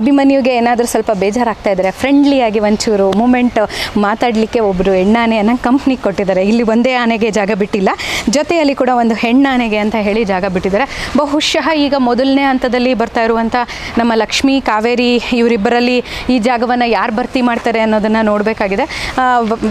ಅಭಿಮನ್ಯುಗೆ ಏನಾದರೂ ಸ್ವಲ್ಪ ಬೇಜಾರಾಗ್ತಾ ಇದ್ದಾರೆ ಫ್ರೆಂಡ್ಲಿಯಾಗಿ ಒಂಚೂರು ಮೂಮೆಂಟ್ ಮಾತಾಡಲಿಕ್ಕೆ ಒಬ್ಬರು ಹೆಣ್ಣಾನೆಯನ್ನು ಕಂಪ್ನಿಗೆ ಕೊಟ್ಟಿದ್ದಾರೆ. ಇಲ್ಲಿ ಒಂದೇ ಆನೆಗೆ ಜಾಗ ಬಿಟ್ಟಿಲ್ಲ, ಜೊತೆಯಲ್ಲಿ ಕೂಡ ಒಂದು ಹೆಣ್ಣಾನೆಗೆ ಅಂತ ಹೇಳಿ ಜಾಗ ಬಿಟ್ಟಿದ್ದಾರೆ. ಬಹುಶಃ ಈಗ ಮೊದಲನೇ ಹಂತದಲ್ಲಿ ಬರ್ತಾ ಇರುವಂಥ ನಮ್ಮ ಲಕ್ಷ್ಮೀ, ಕಾವೇರಿ ಇವರಿಬ್ಬರಲ್ಲಿ ಈ ಜಾಗವನ್ನು ಯಾರು ಭರ್ತಿ ಮಾಡ್ತಾರೆ ಅನ್ನೋದನ್ನು ನೋಡಬೇಕಾಗಿದೆ.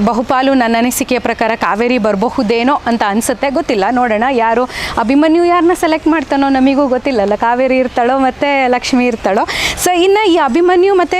ಬಹುಪಾಲು ನನ್ನ ಅನಿಸಿಕೆಯ ಪ್ರಕಾರ ಕಾವೇರಿ ಬರಬಹುದೇನೋ ಅಂತ ಅನಿಸುತ್ತೆ, ಗೊತ್ತಿಲ್ಲ. ನೋಡೋಣ ಯಾರು ಅಭಿಮನ್ಯು ಯಾರನ್ನ ಸೆಲೆಕ್ಟ್ ಮಾಡ್ತಾನೋ ನಮಗೂ ಗೊತ್ತಿಲ್ಲಲ್ಲ ಕಾವೇರಿ ಇರ್ತಾಳೋ ಮತ್ತು ಲಕ್ಷ್ಮಿ ಇರ್ತಾಳೋ. ಸೊ ಇನ್ನು ಈ ಅಭಿಮನ್ಯು ಮತ್ತು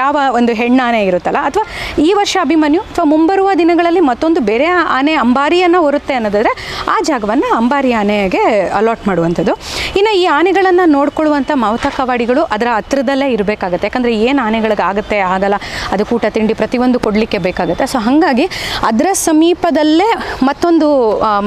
ಯಾವ ಒಂದು ಹೆಣ್ಣಾನೆ ಇರುತ್ತಲ್ಲ, ಅಥವಾ ಈ ವರ್ಷ ಅಭಿಮನ್ಯು ಅಥವಾ ಮುಂಬರುವ ದಿನಗಳಲ್ಲಿ ಮತ್ತೊಂದು ಬೇರೆ ಆನೆ ಅಂಬಾರಿಯನ್ನು ಹೊರುತ್ತೆ ಅನ್ನೋದಾದರೆ, ಆ ಜಾಗವನ್ನು ಅಂಬಾರಿ ಆನೆಗೆ ಅಲಾಟ್ ಮಾಡುವಂಥದ್ದು. ಇನ್ನು ಈ ಆನೆಗಳನ್ನು ನೋಡ್ಕೊಳ್ಳುವಂಥ ಮಾವುತ ಕವಾಡಿಗಳು ಅದರ ಹತ್ರದಲ್ಲೇ ಇರಬೇಕಾಗತ್ತೆ. ಯಾಕಂದರೆ ಏನು ಆನೆಗಳಿಗಾಗುತ್ತೆ ಆಗಲ್ಲ. ಅದು ಊಟ ತಿಂಡಿ ಪ್ರತಿಯೊಂದು ಕೊಡಲಿಕ್ಕೆ ಬೇಕಾಗುತ್ತೆ. ಸೊ ಹಾಗಾಗಿ ಅದರ ಸಮೀಪದಲ್ಲೇ ಮತ್ತೊಂದು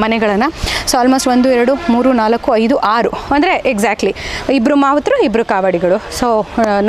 ಮನೆಗಳನ್ನು. ಸೊ ಆಲ್ಮೋಸ್ಟ್ ಒಂದು, ಎರಡು, ಮೂರು, ನಾಲ್ಕು, ಐದು, ಆರು. ಅಂದರೆ ಎಕ್ಸಾಕ್ಟ್ಲಿ ಇಬ್ಬರು ಮಾವುತರು ಇಬ್ಬರು ಕಾವಾಡಿಗಳು. ಸೊ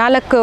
ನಾಲ್ಕು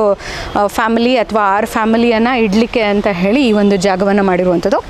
ಫ್ಯಾಮಿಲಿ ಅಥವಾ ಆರು ಫ್ಯಾಮಿಲಿಯನ್ನು ಇಡಲಿಕ್ಕೆ ಅಂತ ಹೇಳಿ ಈ ಒಂದು ಜಾಗವನ್ನು ಮಾಡಿರುವಂಥದ್ದು.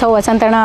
ಸೊ ವಸಂತಣ್ಣ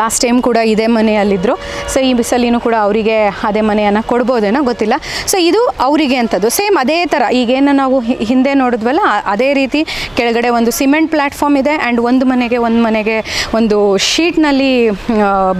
ಲಾಸ್ಟ್ ಟೈಮ್ ಕೂಡ ಇದೇ ಮನೆಯಲ್ಲಿದ್ದರು ಸೊ ಈ ಬಿಸಲಿನೂ ಕೂಡ ಅವರಿಗೆ ಅದೇ ಮನೆಯನ್ನು ಕೊಡ್ಬೋದೇನೋ ಗೊತ್ತಿಲ್ಲ. ಸೊ ಇದು ಅವರಿಗೆ ಅಂಥದ್ದು. ಸೇಮ್ ಅದೇ ಥರ, ಈಗೇನು ನಾವು ಹಿಂದೆ ನೋಡಿದ್ವಲ್ಲ ಅದೇ ರೀತಿ ಕೆಳಗಡೆ ಒಂದು ಸಿಮೆಂಟ್ ಪ್ಲ್ಯಾಟ್ಫಾರ್ಮ್ ಇದೆ ಆ್ಯಂಡ್ ಒಂದು ಮನೆಗೆ ಒಂದು ಮನೆಗೆ ಒಂದು ಶೀಟ್ನಲ್ಲಿ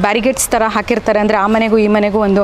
ಬ್ಯಾರಿಗೇಟ್ಸ್ ಥರ ಹಾಕಿರ್ತಾರೆ. ಅಂದರೆ ಆ ಮನೆಗೂ ಈ ಮನೆಗೂ ಒಂದು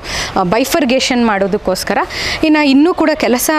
ಬೈಫರ್ಗೇಷನ್ ಮಾಡೋದಕ್ಕೋಸ್ಕರ. ಇನ್ನು ಇನ್ನೂ ಕೂಡ ಕೆಲಸ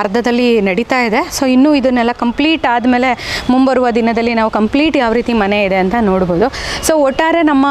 ಅರ್ಧದಲ್ಲಿ ನಡೀತಾ ಇದೆ. ಸೊ ಇನ್ನೂ ಇದನ್ನೆಲ್ಲ ಕಂಪ್ಲೀಟ್ ಆದಮೇಲೆ ಮುಂಬರುವ ದಿನದಲ್ಲಿ ನಾವು ಕಂಪ್ಲೀಟ್ ಯಾವ ರೀತಿ ಮನೆ ಇದೆ ಅಂತ ನೋಡ್ಬೋದು. ಸೊ ಒಟ್ಟಾರೆ ನಮ್ಮ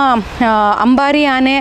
ಅಂಬಾರಿ ಆನೆ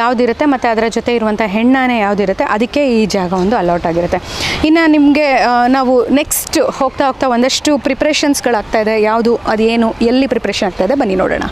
ಯಾವುದಿರುತ್ತೆ ಮತ್ತು ಅದರ ಜೊತೆ ಇರುವಂಥ ಹೆಣ್ಣಾನೆ ಯಾವುದಿರುತ್ತೆ ಅದಕ್ಕೆ ಈ ಜಾಗ ಒಂದು ಅಲೌಟ್ ಆಗಿರುತ್ತೆ. ಇನ್ನು ನಿಮಗೆ ನಾವು ನೆಕ್ಸ್ಟ್ ಹೋಗ್ತಾ ಹೋಗ್ತಾ ಒಂದಷ್ಟು ಪ್ರಿಪ್ರೇಷನ್ಸ್ಗಳಾಗ್ತಾ ಇದೆ. ಯಾವುದು, ಅದೇನು, ಎಲ್ಲಿ ಪ್ರಿಪ್ರೇಷನ್ ಆಗ್ತಾ ಇದೆ? ಬನ್ನಿ ನೋಡೋಣ.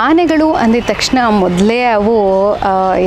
ಆನೆಗಳು ಅಂದಿದ ತಕ್ಷಣ ಮೊದಲೇ ಅವು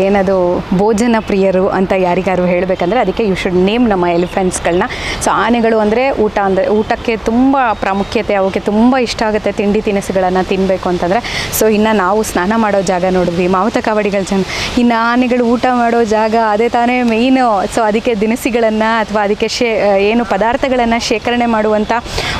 ಏನದು ಭೋಜನ ಪ್ರಿಯರು ಅಂತ ಯಾರಿಗಾರು ಹೇಳಬೇಕಂದ್ರೆ ಅದಕ್ಕೆ ಯು ಶುಡ್ ನೇಮ್ ನಮ್ಮ ಎಲಿಫೆಂಟ್ಸ್ಗಳನ್ನ ಸೊ ಆನೆಗಳು ಅಂದರೆ ಊಟ ಅಂದರೆ ಊಟಕ್ಕೆ ತುಂಬ ಪ್ರಾಮುಖ್ಯತೆ ಅವಕ್ಕೆ ತುಂಬ ಇಷ್ಟ ಆಗುತ್ತೆ ತಿಂಡಿ ತಿನಿಸುಗಳನ್ನು ತಿನ್ನಬೇಕು ಅಂತಂದರೆ. ಸೊ ಇನ್ನು ನಾವು ಸ್ನಾನ ಮಾಡೋ ಜಾಗ ನೋಡಿದ್ವಿ, ಮಾವುತ ಕಾವಡಿಗಳ ಜನ. ಇನ್ನು ಆನೆಗಳು ಊಟ ಮಾಡೋ ಜಾಗ ಅದೇ ತಾನೇ ಮೇಯ್ನು ಸೊ ಅದಕ್ಕೆ ದಿನಸಿಗಳನ್ನು ಅಥವಾ ಅದಕ್ಕೆ ಶೇ ಏನು ಪದಾರ್ಥಗಳನ್ನು ಶೇಖರಣೆ ಮಾಡುವಂಥ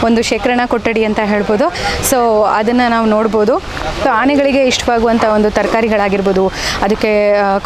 ಒಂದು ಶೇಖರಣಾ ಕೊಠಡಿ ಅಂತ ಹೇಳ್ಬೋದು. ಸೊ ಅದನ್ನು ನಾವು ನೋಡ್ಬೋದು. ಸೊ ಆನೆಗಳಿಗೆ ಇಷ್ಟವಾಗುವಂಥ ಒಂದು ತರಕಾರಿಗಳಾಗಿರ್ಬೋದು, ಅದಕ್ಕೆ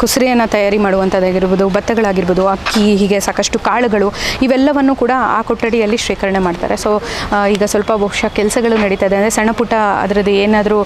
ಕುಸರೆಯನ್ನು ಕುಸುರಿಯನ್ನು ತಯಾರಿ ಮಾಡುವಂಥದ್ದಾಗಿರ್ಬೋದು ಭತ್ತಗಳಾಗಿರ್ಬೋದು ಅಕ್ಕಿ, ಹೀಗೆ ಸಾಕಷ್ಟು ಕಾಳುಗಳು, ಇವೆಲ್ಲವನ್ನು ಕೂಡ ಆ ಕೊಠಡಿಯಲ್ಲಿ ಶೇಖರಣೆ ಮಾಡ್ತಾರೆ. ಸೊ ಈಗ ಸ್ವಲ್ಪ ಬಹುಶಃ ಕೆಲಸಗಳು ನಡೀತಾ ಇದೆ ಅಂದರೆ ಸಣ್ಣ ಪುಟ್ಟ ಅದರದ್ದು ಏನಾದರೂ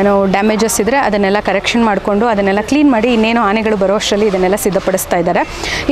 ಏನೋ ಡ್ಯಾಮೇಜಸ್ ಇದ್ದರೆ ಅದನ್ನೆಲ್ಲ ಕರೆಕ್ಷನ್ ಮಾಡಿಕೊಂಡು ಅದನ್ನೆಲ್ಲ ಕ್ಲೀನ್ ಮಾಡಿ ಇನ್ನೇನು ಆನೆಗಳು ಬರೋ ಅಷ್ಟರಲ್ಲಿ ಇದನ್ನೆಲ್ಲ ಸಿದ್ಧಪಡಿಸ್ತಾ ಇದ್ದಾರೆ.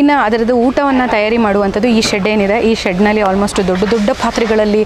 ಇನ್ನು ಅದರದ್ದು ಊಟವನ್ನು ತಯಾರಿ ಮಾಡುವಂಥದ್ದು ಈ ಶೆಡ್ ಏನಿದೆ, ಈ ಶೆಡ್ನಲ್ಲಿ ಆಲ್ಮೋಸ್ಟ್ ದೊಡ್ಡ ದೊಡ್ಡ ಪಾತ್ರೆಗಳಲ್ಲಿ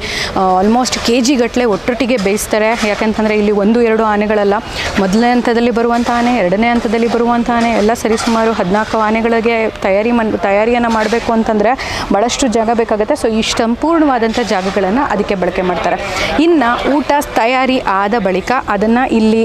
ಆಲ್ಮೋಸ್ಟ್ ಕೆ ಜಿಗಟ್ಟಲೆ ಒಟ್ಟೊಟ್ಟಿಗೆ ಬೇಯಿಸ್ತಾರೆ. ಯಾಕಂತಂದರೆ ಇಲ್ಲಿ ಒಂದು, ಎರಡು ಆನೆಗಳಲ್ಲ. ಮೊದಲನೇ ಹಂತದಲ್ಲಿ ಬರುವಂಥ ಆನೆ, ಎರಡನೇ ಹಂತದಲ್ಲಿ ಬರುವಂಥ ಆನೆ, ಎಲ್ಲ ಸರಿಸುಮಾರು ಹದಿನಾಲ್ಕು ಆನೆಗಳಿಗೆ ತಯಾರಿ ಮನ್, ತಯಾರಿಯನ್ನು ಮಾಡಬೇಕು ಅಂತಂದರೆ ಭಾಳಷ್ಟು ಜಾಗ ಬೇಕಾಗುತ್ತೆ. ಸೊ ಇಷ್ಟು ಸಂಪೂರ್ಣವಾದಂಥ ಜಾಗಗಳನ್ನು ಅದಕ್ಕೆ ಬಳಕೆ ಮಾಡ್ತಾರೆ. ಇನ್ನು ಊಟ ತಯಾರಿ ಆದ ಬಳಿಕ ಅದನ್ನು ಇಲ್ಲಿ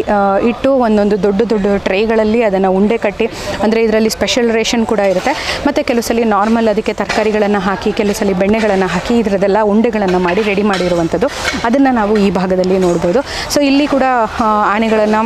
ಇಟ್ಟು ಒಂದೊಂದು ದೊಡ್ಡ ದೊಡ್ಡ ಟ್ರೇಗಳಲ್ಲಿ ಅದನ್ನು ಉಂಡೆ ಕಟ್ಟಿ, ಅಂದರೆ ಇದರಲ್ಲಿ ಸ್ಪೆಷಲ್ ರೇಷನ್ ಕೂಡ ಇರುತ್ತೆ. ಮತ್ತು ಕೆಲವು ಸಲ ನಾರ್ಮಲ್ ಅದಕ್ಕೆ ತರಕಾರಿಗಳನ್ನು ಹಾಕಿ ಕೆಲವು ಸಲ ಬೆಣ್ಣೆಗಳನ್ನು ಹಾಕಿ ಇದರದೆಲ್ಲ ಉಂಡೆಗಳನ್ನು ಮಾಡಿ ರೆಡಿ ಮಾಡಿರುವಂಥದ್ದು. ಅದನ್ನು ನಾವು ಈ ಭಾಗದಲ್ಲಿ ನೋಡ್ಬೋದು. ಸೊ ಇಲ್ಲಿ ಕೂಡ ಆನೆಗಳನ್ನು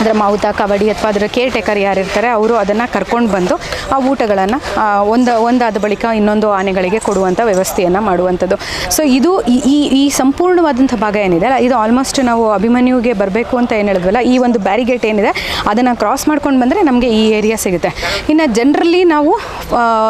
ಅದರ ಮಾವುತ, ಕಬಡ್ಡಿ ಅಥವಾ ಅದರ ಕೇರ್ ಟೇಕರ್ ಯಾರಿರ್ತಾರೆ ಅವರು ಅದನ್ನು ಕರ್ಕೊಂಡು ಬಂದು ಆ ಊಟಗಳನ್ನು ಒಂದು, ಒಂದಾದ ಬಳಿಕ ಇನ್ನೊಂದು ಆನೆಗಳಿಗೆ ಕೊಡುವಂಥ ವ್ಯವಸ್ಥೆಯನ್ನು ಮಾಡುವಂಥದ್ದು ಸೊ ಇದು ಈ- ಈ ಸಂಪೂರ್ಣವಾದಂಥ ಭಾಗ ಏನಿದೆ ಅಲ್ಲ, ಇದು ಆಲ್ಮೋಸ್ಟ್ ನಾವು ಅಭಿಮನ್ಯುಗೆ ಬರಬೇಕು ಅಂತ ಏನು ಹೇಳಿದ್ವಲ್ಲ, ಈ ಒಂದು ಬ್ಯಾರಿಗೇಟ್ ಏನಿದೆ, ಅದನ್ನು ಕ್ರಾಸ್ ಮಾಡ್ಕೊಂಡು ಬಂದರೆ ನಮಗೆ ಈ ಏರಿಯಾ ಸಿಗುತ್ತೆ. ಇನ್ನು ಜನರಲಿ ನಾವು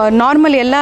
ನಾರ್ಮಲ್ ಎಲ್ಲ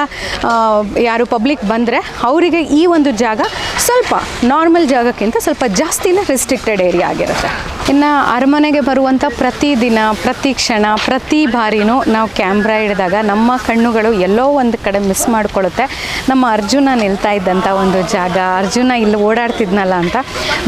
ಯಾರು ಪಬ್ಲಿಕ್ ಬಂದರೆ ಅವರಿಗೆ ಈ ಒಂದು ಜಾಗ ಸ್ವಲ್ಪ ನಾರ್ಮಲ್ ಜಾಗಕ್ಕಿಂತ ಸ್ವಲ್ಪ ಜಾಸ್ತಿನೇ ರೆಸ್ಟ್ರಿಕ್ಟೆಡ್ ಏರಿಯಾ ಆಗಿರುತ್ತೆ. ಇನ್ನು ಅರಮನೆಗೆ ಬರುವಂಥ ಪ್ರತಿ ದಿನ, ಪ್ರತಿ ಕ್ಷಣ, ಪ್ರತಿ ಬಾರಿನೂ ನಾವು ಕ್ಯಾಮ್ರಾ ಹಿಡಿದಾಗ ನಮ್ಮ ಕಣ್ಣುಗಳು ಎಲ್ಲೋ ಒಂದು ಕಡೆ ಮಿಸ್ ಮಾಡಿಕೊಳ್ಳುತ್ತೆ. ನಮ್ಮ ಅರ್ಜುನ ನಿಲ್ತಾ ಇದ್ದಂಥ ಒಂದು ಜಾಗ, ಅರ್ಜುನ ಇಲ್ಲಿ ಓಡಾಡ್ತಿದ್ನಲ್ಲ ಅಂತ.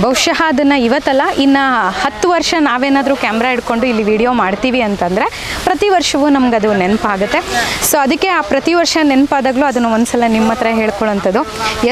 ಬಹುಶಃ ಅದನ್ನು ಇವತ್ತಲ್ಲ, ಇನ್ನು ಹತ್ತು ವರ್ಷ ನಾವೇನಾದರೂ ಕ್ಯಾಮ್ರಾ ಹಿಡ್ಕೊಂಡು ಇಲ್ಲಿ ವಿಡಿಯೋ ಮಾಡ್ತೀವಿ ಅಂತಂದರೆ ಪ್ರತಿ ವರ್ಷವೂ ನಮ್ಗೆ ಅದು ನೆನಪಾಗುತ್ತೆ. ಸೊ ಅದಕ್ಕೆ ಆ ಪ್ರತಿ ವರ್ಷ ನೆನಪಾದಾಗಲೂ ಅದನ್ನು ಒಂದ್ಸಲ ನಿಮ್ಮ ಹತ್ರ ಹೇಳ್ಕೊಳ್ಳೋಂಥದ್ದು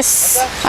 ಎಸ್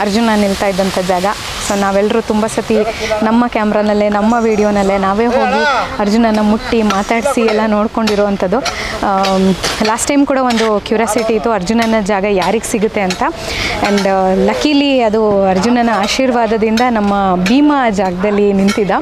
ಅರ್ಜುನ ನಿಲ್ತಾ ಇದ್ದಂಥ ಜಾಗ. ಸೊ ನಾವೆಲ್ಲರೂ ತುಂಬ ಸತಿ ನಮ್ಮ ಕ್ಯಾಮ್ರಾನಲ್ಲೇ, ನಮ್ಮ ವೀಡಿಯೋನಲ್ಲೇ ನಾವೇ ಹೋಗಿ ಅರ್ಜುನನ್ನ ಮುಟ್ಟಿ ಮಾತಾಡಿಸಿ ಎಲ್ಲ ನೋಡ್ಕೊಂಡಿರುವಂಥದ್ದು. ಲಾಸ್ಟ್ ಟೈಮ್ ಕೂಡ ಒಂದು ಕ್ಯೂರಿಯಾಸಿಟಿ ಇತ್ತು, ಅರ್ಜುನನ ಜಾಗ ಯಾರಿಗೆ ಸಿಗುತ್ತೆ ಅಂತ. ಆ್ಯಂಡ್ ಲಕ್ಕೀಲಿ ಅದು ಅರ್ಜುನನ ಆಶೀರ್ವಾದದಿಂದ ನಮ್ಮ ಭೀಮಾ ಜಾಗದಲ್ಲಿ ನಿಂತಿದ್ದ.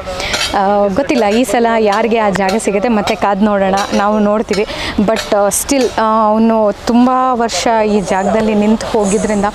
ಗೊತ್ತಿಲ್ಲ, ಈ ಸಲ ಯಾರಿಗೆ ಆ ಜಾಗ ಸಿಗುತ್ತೆ, ಮತ್ತೆ ಕಾದು ನೋಡೋಣ, ನಾವು ನೋಡ್ತೀವಿ. ಬಟ್ ಸ್ಟಿಲ್ ಅವನು ತುಂಬ ವರ್ಷ ಈ ಜಾಗದಲ್ಲಿ ನಿಂತು ಹೋಗಿದ್ರಿಂದ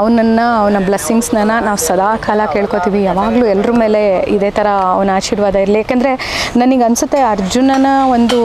ಅವನನ್ನು, ಅವನ ಬ್ಲೆಸ್ಸಿಂಗ್ಸ್ನ ನಾವು ಸದಾ ಕಾಲ ಕೇಳ್ಕೊತೀವಿ. ಯಾವಾಗಲೂ ಎಲ್ಲರ ಮೇಲೆ ಇದೇ ಥರ ಅವನ ಆಶೀರ್ವಾದ ಇರಲಿ. ಯಾಕೆಂದರೆ, ನನಗೆ ಅನಿಸುತ್ತೆ ಅರ್ಜುನನ ಒಂದು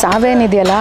ಸಾವೇನಿದೆಯಲ್ಲ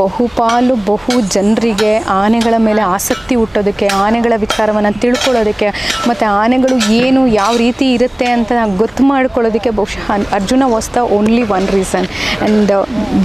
ಬಹುಪಾಲು ಬಹು ಜನರಿಗೆ ಆನೆಗಳ ಮೇಲೆ ಆಸಕ್ತಿ ಹುಟ್ಟೋದಕ್ಕೆ, ಆನೆಗಳ ವಿಚಾರವನ್ನು ತಿಳ್ಕೊಳ್ಳೋದಕ್ಕೆ, ಮತ್ತು ಆನೆಗಳು ಏನು, ಯಾವ ರೀತಿ ಇರುತ್ತೆ ಅಂತ ಗೊತ್ತು ಮಾಡ್ಕೊಳ್ಳೋದಕ್ಕೆ ಬಹುಶಃ Arjuna was the only one reason and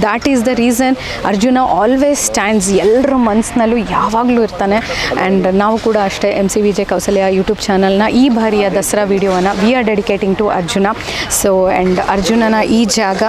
that is the reason Arjuna always stands ಎಲ್ಲರ ಮನಸ್ಸಿನಲ್ಲೂ ಯಾವಾಗಲೂ ಇರ್ತಾನೆ. ಆ್ಯಂಡ್ ನಾವು ಕೂಡ ಅಷ್ಟೇ M C Vijay Kausalya YouTube ಚಾನಲ್ನ ಈ ಬಾರಿಯ ದಸರಾ ವಿಡಿಯೋವನ್ನು we are dedicating to Arjuna. So and ಅರ್ಜುನನ ಈ ಜಾಗ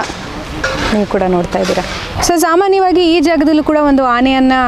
ನೀವು ಕೂಡ ನೋಡ್ತಾ ಇದ್ದೀರಾ. ಸೊ ಸಾಮಾನ್ಯವಾಗಿ ಈ ಜಾಗದಲ್ಲೂ ಕೂಡ ಒಂದು ಆನೆಯನ್ನು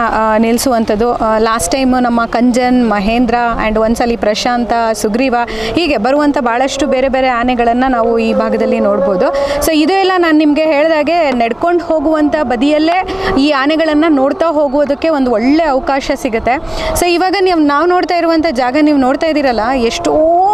ನಿಲ್ಲಿಸುವಂಥದ್ದು ಲಾಸ್ಟ್ ಟೈಮ್ ನಮ್ಮ ಕಂಜನ್, ಮಹೇಂದ್ರ ಆ್ಯಂಡ್ ಒಂದ್ಸಲಿ ಪ್ರಶಾಂತ, ಸುಗ್ರೀವ ಹೀಗೆ ಬರುವಂಥ ಭಾಳಷ್ಟು ಬೇರೆ ಬೇರೆ ಆನೆಗಳನ್ನು ನಾವು ಈ ಭಾಗದಲ್ಲಿ ನೋಡ್ಬೋದು. ಸೊ ಇದೆಲ್ಲ ನಾನು ನಿಮಗೆ ಹೇಳಿದಾಗೆ ನಡ್ಕೊಂಡು ಹೋಗುವಂಥ ಬದಿಯಲ್ಲೇ ಈ ಆನೆಗಳನ್ನು ನೋಡ್ತಾ ಹೋಗುವುದಕ್ಕೆ ಒಂದು ಒಳ್ಳೆ ಅವಕಾಶ ಸಿಗುತ್ತೆ. ಸೊ ಇವಾಗ ನೀವು, ನಾವು ನೋಡ್ತಾ ಇರುವಂಥ ಜಾಗ ನೀವು ನೋಡ್ತಾ ಇದ್ದೀರಲ್ಲ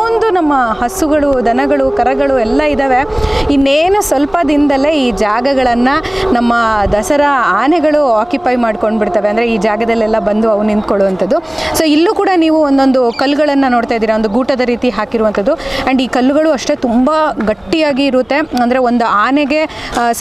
ಎಷ್ಟೊಂದು ನಮ್ಮ ಹಸುಗಳು, ದನಗಳು, ಕರಗಳು ಎಲ್ಲ ಇದ್ದಾವೆ ಇನ್ನೇನು ಸ್ವಲ್ಪ ದಿನದಲ್ಲೇ ಈ ಜಾಗಗಳನ್ನು ನಮ್ಮ ದಸರಾ ಆನೆಗಳು ಆಕ್ಯುಪೈ ಮಾಡ್ಕೊಂಡು ಬಿಡ್ತವೆ ಅಂದರೆ ಈ ಜಾಗದಲ್ಲೆಲ್ಲ ಬಂದು ಅವು ನಿಂತ್ಕೊಳ್ಳುವಂಥದ್ದು. ಸೊ ಇಲ್ಲೂ ಕೂಡ ನೀವು ಒಂದೊಂದು ಕಲ್ಲುಗಳನ್ನು ನೋಡ್ತಾ ಇದ್ದೀರಾ? ಒಂದು ಗೂಟದ ರೀತಿ ಹಾಕಿರುವಂಥದ್ದು. ಆ್ಯಂಡ್ ಈ ಕಲ್ಲುಗಳು ಅಷ್ಟೇ ತುಂಬ ಗಟ್ಟಿಯಾಗಿ ಇರುತ್ತೆ. ಅಂದರೆ ಒಂದು ಆನೆಗೆ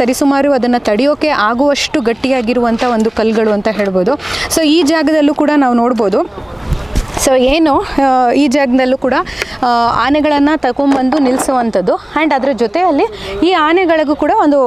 ಸರಿಸುಮಾರು ಅದನ್ನು ತಡೆಯೋಕೆ ಆಗುವಷ್ಟು ಗಟ್ಟಿಯಾಗಿರುವಂಥ ಒಂದು ಕಲ್ಲುಗಳು ಅಂತ ಹೇಳ್ಬೋದು. ಸೊ ಈ ಜಾಗದಲ್ಲೂ ಕೂಡ ನಾವು ನೋಡ್ಬೋದು. ಸೊ ಏನು ಈ ಜಾಗದಲ್ಲೂ ಕೂಡ ಆನೆಗಳನ್ನು ತಗೊಂಬಂದು ನಿಲ್ಲಿಸುವಂಥದ್ದು ಆ್ಯಂಡ್ ಅದರ ಜೊತೆಯಲ್ಲಿ ಈ ಆನೆಗಳಿಗೂ ಕೂಡ ಒಂದು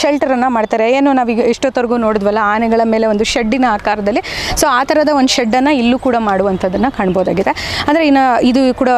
ಶೆಲ್ಟರನ್ನು ಮಾಡ್ತಾರೆ. ಏನು ನಾವೀಗ ಇಷ್ಟೊತ್ತವರೆಗೂ ನೋಡಿದ್ವಲ್ಲ, ಆನೆಗಳ ಮೇಲೆ ಒಂದು ಶೆಡ್ಡಿನ ಆಕಾರದಲ್ಲಿ. ಸೊ ಆ ಥರದ ಒಂದು ಶೆಡ್ಡನ್ನು ಇಲ್ಲೂ ಕೂಡ ಮಾಡುವಂಥದ್ದನ್ನು ಕಾಣ್ಬೋದಾಗಿದೆ. ಅಂದರೆ ಇನ್ನು ಇದು ಕೂಡ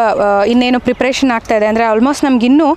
ಇನ್ನೇನು ಪ್ರಿಪ್ರೇಷನ್ ಆಗ್ತಾ ಇದೆ. ಅಂದರೆ ಆಲ್ಮೋಸ್ಟ್ ನಮಗಿನ್ನೂ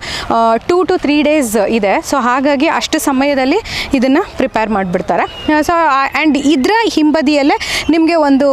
ಟೂ ಟು ತ್ರೀ ಡೇಸ್ ಇದೆ. ಸೊ ಹಾಗಾಗಿ ಅಷ್ಟು ಸಮಯದಲ್ಲಿ ಇದನ್ನು ಪ್ರಿಪೇರ್ ಮಾಡಿಬಿಡ್ತಾರೆ. ಸೊ ಆ್ಯಂಡ್ ಇದರ ಹಿಂಬದಿಯಲ್ಲೇ ನಿಮಗೆ ಒಂದು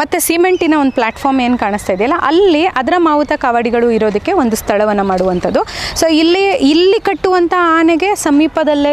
ಮತ್ತು ಮತ್ತೆ ಸಿಮೆಂಟಿನ ಒಂದು ಪ್ಲಾಟ್ಫಾರ್ಮ್ ಏನು ಕಾಣಿಸ್ತಾ ಇದೆಯಲ್ಲ, ಅಲ್ಲಿ ಅದರ ಮಾವುತ ಕಾವಡಿಗಳು ಇರೋದಕ್ಕೆ ಒಂದು ಸ್ಥಳವನ್ನು ಮಾಡುವಂಥದ್ದು. ಸೊ ಇಲ್ಲಿ ಇಲ್ಲಿ ಕಟ್ಟುವಂಥ ಆನೆಗೆ ಸಮೀಪದಲ್ಲೇ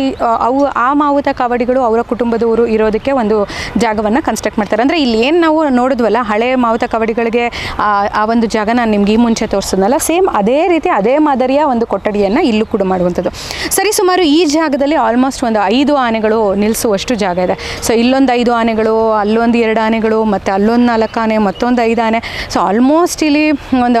ಅವು, ಆ ಮಾವುತ ಕಾವಡಿಗಳು ಅವರ ಕುಟುಂಬದವರು ಇರೋದಕ್ಕೆ ಒಂದು ಜಾಗವನ್ನು ಕನ್ಸ್ಟ್ರಕ್ಟ್ ಮಾಡ್ತಾರೆ. ಅಂದರೆ ಇಲ್ಲಿ ಏನು ನಾವು ನೋಡಿದ್ವಲ್ಲ, ಹಳೆ ಮಾವುತ ಕವಡಿಗಳಿಗೆ, ಆ ಆ ಒಂದು ಜಾಗ ನಾನು ನಿಮ್ಗೆ ಈ ಮುಂಚೆ ತೋರಿಸಿದ್ನಲ್ಲ, ಸೇಮ್ ಅದೇ ರೀತಿ ಅದೇ ಮಾದರಿಯ ಒಂದು ಕೊಠಡಿಯನ್ನು ಇಲ್ಲೂ ಕೂಡ ಮಾಡುವಂಥದ್ದು. ಸರಿ, ಸುಮಾರು ಈ ಜಾಗದಲ್ಲಿ ಆಲ್ಮೋಸ್ಟ್ ಒಂದು ಐದು ಆನೆಗಳು ನಿಲ್ಲಿಸುವಷ್ಟು ಜಾಗ ಇದೆ. ಸೊ ಇಲ್ಲೊಂದು ಐದು ಆನೆಗಳು, ಅಲ್ಲೊಂದು ಎರಡು ಆನೆಗಳು, ಮತ್ತು ಅಲ್ಲೊಂದು ನಾಲ್ಕು ಆನೆ ಮತ್ತೊಂದು ಐದು ಆನೆ. ಸೊ ಆಲ್ಮೋಸ್ಟ್ ಇಲ್ಲಿ ಒಂದು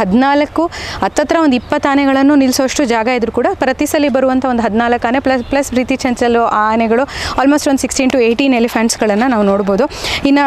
ಹದಿನಾಲ್ಕು, ಹತ್ತತ್ರ ಒಂದು ಇಪ್ಪತ್ತು ಆನೆಗಳನ್ನು ನಿಲ್ಲಿಸೋಷ್ಟು ಜಾಗ ಇದ್ರೂ ಕೂಡ ಪ್ರತಿ ಸಲ ಬರುವಂಥ ಒಂದು ಹದಿನಾಲ್ಕು ಆನೆ ಪ್ಲಸ್ ಪ್ಲಸ್ ಪ್ರೀತಿ ಚಂಚಲು ಆನೆಗಳು ಆಲ್ಮೋಸ್ಟ್ ಒಂದು ಸಿಕ್ಸ್ಟೀನ್ ಟು ಏಯ್ಟೀನ್ ಎಲಿಫೆಂಟ್ಸ್ಗಳನ್ನು ನಾವು ನೋಡ್ಬೋದು. ಇನ್ನು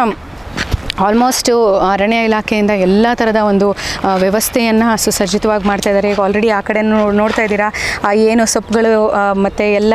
ಆಲ್ಮೋಸ್ಟು ಅರಣ್ಯ ಇಲಾಖೆಯಿಂದ ಎಲ್ಲ ಥರದ ಒಂದು ವ್ಯವಸ್ಥೆಯನ್ನು ಸುಸಜ್ಜಿತವಾಗಿ ಮಾಡ್ತಾ ಇದ್ದಾರೆ. ಈಗ ಆಲ್ರೆಡಿ ಆ ಕಡೆ ನೋಡ್ತಾ ಇದ್ದೀರಾ? ಆ, ಏನು ಸೊಪ್ಪುಗಳು ಮತ್ತು ಎಲ್ಲ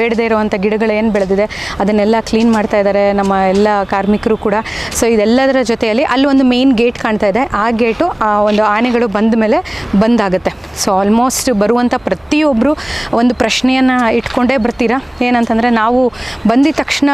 ಬೇಡದೇ ಇರುವಂಥ ಗಿಡಗಳು ಏನು ಬೆಳೆದಿದೆ, ಅದನ್ನೆಲ್ಲ ಕ್ಲೀನ್ ಮಾಡ್ತಾ ಇದ್ದಾರೆ ನಮ್ಮ ಎಲ್ಲ ಕಾರ್ಮಿಕರು ಕೂಡ. ಸೊ ಇದೆಲ್ಲದರ ಜೊತೆಯಲ್ಲಿ ಅಲ್ಲಿ ಒಂದು ಮೇನ್ ಗೇಟ್ ಕಾಣ್ತಾ ಇದೆ. ಆ ಗೇಟು ಆ, ಒಂದು ಆನೆಗಳು ಬಂದ ಮೇಲೆ ಬಂದಾಗುತ್ತೆ. ಸೊ ಆಲ್ಮೋಸ್ಟ್ ಬರುವಂಥ ಪ್ರತಿಯೊಬ್ಬರು ಒಂದು ಪ್ರಶ್ನೆಯನ್ನು ಇಟ್ಕೊಂಡೇ ಬರ್ತೀರಾ? ಏನಂತಂದರೆ, ನಾವು ಬಂದಿದ ತಕ್ಷಣ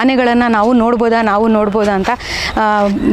ಆನೆಗಳನ್ನು ನಾವು ನೋಡ್ಬೋದಾ? ನಾವು ನೋಡ್ಬೋದಾ ಅಂತ.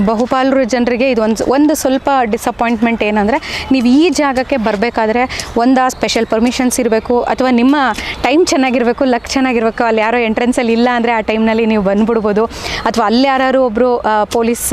ಬಹುಪಾಲು ಜನರಿಗೆ ಇದು ಒಂದು ಸ್ವಲ್ಪ ಡಿಸಪಾಯಿಂಟ್ಮೆಂಟ್ ಏನಂದರೆ ನೀವು ಈ ಜಾಗಕ್ಕೆ ಬರಬೇಕಾದ್ರೆ ಒಂದು ಸ್ಪೆಷಲ್ ಪರ್ಮಿಷನ್ಸ್ ಇರಬೇಕು ಅಥವಾ ನಿಮ್ಮ ಟೈಮ್ ಚೆನ್ನಾಗಿರಬೇಕು ಲಕ್ ಚೆನ್ನಾಗಿರಬೇಕು, ಅಲ್ಲಿ ಯಾರೋ ಎಂಟ್ರೆನ್ಸಲ್ಲಿ ಇಲ್ಲ ಅಂದರೆ ಆ ಟೈಮ್ನಲ್ಲಿ ನೀವು ಬಂದುಬಿಡ್ಬೋದು. ಅಥವಾ ಅಲ್ಲಿ ಯಾರು ಒಬ್ಬರು ಪೊಲೀಸ್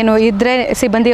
ಏನು ಇದ್ದರೆ ಸಿಬ್ಬಂದಿ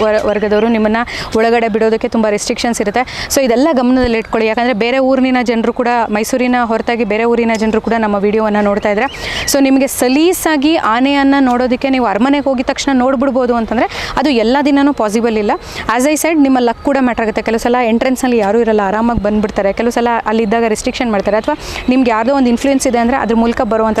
ವರ್ಗದವರು ನಿಮ್ಮನ್ನು ಒಳಗಡೆ ಬಿಡೋದಕ್ಕೆ ತುಂಬ ರೆಸ್ಟ್ರಿಕ್ಷನ್ಸ್ ಇರುತ್ತೆ. ಸೊ ಇದೆಲ್ಲ ಗಮನದಲ್ಲಿ ಇಟ್ಕೊಳ್ಳಿ. ಯಾಕಂದರೆ ಬೇರೆ ಊರಿನ ಜನರು ಕೂಡ, ಮೈಸೂರಿನ ಹೊರತಾಗಿ ಬೇರೆ ಊರಿನ ಜನರು ಕೂಡ ನಮ್ಮ ವಿಡಿಯೋವನ್ನು ನೋಡ್ತಾ ಇದ್ದಾರೆ ಸೊ ನಿಮಗೆ ಸಲೀಸಾಗಿ ಆನೆಯನ್ನು ನೋಡೋದಕ್ಕೆ ನೀವು ಅರಮನೆಗೆ ಹೋಗಿದ ತಕ್ಷಣ ನೋಡ್ಬಿಡ್ಬೋದು ಅಂತಂದರೆ ಅದು ಎಲ್ಲ ದಿನವೂ ಪಾಸಿಬಲ್ ಇಲ್ಲ. ಆಸ್ ಐ ಸೈಡ್ ನಿಮ್ಮ ಲಕ್ ಕೂಡ ಮ್ಯಾಟರ್ ಆಗುತ್ತೆ. ಕೆಲವು ಸಲ ಎಂಟ್ರೆನ್ಸ್ನಲ್ಲಿ ಯಾರೂ ಇರಲ್ಲ, ಆರಾಮಾಗಿ ಬಂದುಬಿಡ್ತಾರೆ. ಕೆಲವು ಸಲ ಅಲ್ಲಿದ್ದಾಗ ರೆಸ್ಟ್ರಿಕ್ಷನ್ ಮಾಡ್ತಾರೆ. ಅಥವಾ ನಿಮ್ಗೆ ಯಾವುದೋ ಒಂದು ಇನ್ಫ್ಲೂಯೆನ್ಸ್ ಇದೆ ಅಂದರೆ ಅದ್ರ ಮೂಲಕ ಬರುವಂಥ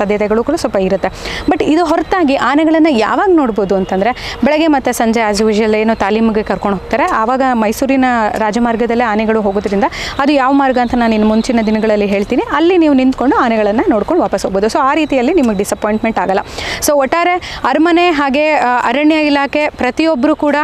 ಸಾಧ್ಯತೆಗಳು ಕೂಡ ಸ್ವಲ್ಪ ಇರುತ್ತೆ. ಬಟ್ ಇದು ಹೊರತಾಗಿ ಆನೆಗಳನ್ನು ಯಾವಾಗ ನೋಡ್ಬೋದು ಅಂತಂದರೆ ಬೆಳಗ್ಗೆ ಮತ್ತು ಸಂಜೆ ಆ್ಯಸ್ ಯೂಶಲ್ ಏನೋ ತಾಲೀಮಿಗೆ ಕರ್ಕೊಂಡು ಹೋಗ್ತಾರೆ. ಆವಾಗ ಮೈಸೂರಿನ ರಾಜಮಾರ್ಗದಲ್ಲೇ ಆನೆಗಳು ಹೋಗೋದ್ರಿಂದ ಅದು ಯಾವ ಮಾರ್ಗ ಅಂತ ನಾನು ಇನ್ನು ಮುಂಚಿನ ದಿನಗಳಲ್ಲಿ ಹೇಳ್ತೀನಿ. ಅಲ್ಲಿ ನೀವು ನಿಂತ್ಕೊಂಡು ಆನೆಗಳನ್ನು ನೋಡ್ಕೊಂಡು ವಾಪಸ್ ಹೋಗ್ಬೋದು. ಸೊ ಆ ರೀತಿಯಲ್ಲಿ ನಿಮಗೆ ಡಿಸಪಾಯಿಂಟ್ಮೆಂಟ್ ಆಗಲ್ಲ. ಸೊ ಒಟ್ಟಾರೆ ಅರಮನೆ ಹಾಗೆ ಅರಣ್ಯ ಇಲಾಖೆ ಪ್ರತಿಯೊಬ್ಬರು ಕೂಡ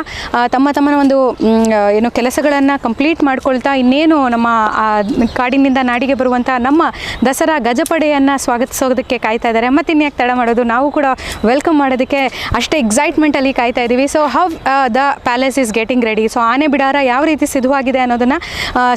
ತಮ್ಮ ತಮ್ಮ ಒಂದು ಏನು ಕೆಲಸಗಳನ್ನು ಕಂಪ್ಲೀಟ್ ಮಾಡ್ಕೊಳ್ತಾ ಇನ್ನೇನು ನಮ್ಮ ಕಾಡಿನಿಂದ ನಾಡಿಗೆ ಬರುವಂಥ ನಮ್ಮ ದಸರಾ ಗಜಪಡೆಯನ್ನು ಸ್ವಾಗತಿಸೋದಕ್ಕೆ ಕಾಯ್ತಾ ಇದ್ದಾರೆ. ಮತ್ತು ಇನ್ಯಾಕೆ ತಡ ಮಾಡೋದು? ನಾವು ಕೂಡ ವೆಲ್ಕಮ್ ಮಾಡೋದಕ್ಕೆ ಅಷ್ಟೇ ಎಕ್ಸೈಟ್ಮೆಂಟಲ್ಲಿ ಕಾಯ್ತಾ ಇದ್ದೀವಿ so how the palace is getting ready so ಆನೆ ಬಿಡಾರ ಯಾವ ರೀತಿ ಸಿದ್ಧವಾಗಿದೆ ಅನ್ನೋದನ್ನು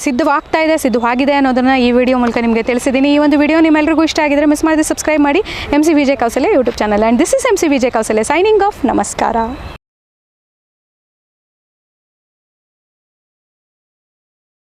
ಸಿದ್ಧವಾಗ್ತಾ ಇದೆ, ಸಿದ್ಧವಾಗಿದೆ ಅನ್ನೋದನ್ನು ಈ ವಿಡಿಯೋ ಮೂಲಕ ನಿಮಗೆ ತಿಳಿಸಿದ್ದೀನಿ. ಈ ಒಂದು ವಿಡಿಯೋ ನಿಮ್ಮೆಲ್ಲರಿಗೂ ಇಷ್ಟ ಆಗಿದ್ರೆ ಮಿಸ್ ಮಾಡಿದ್ರೆ ಸಬ್ಸ್ಕ್ರೈಬ್ ಮಾಡಿ M C Vijay Kausale YouTube channel and this is M C Vijay signing off ನಮಸ್ಕಾರ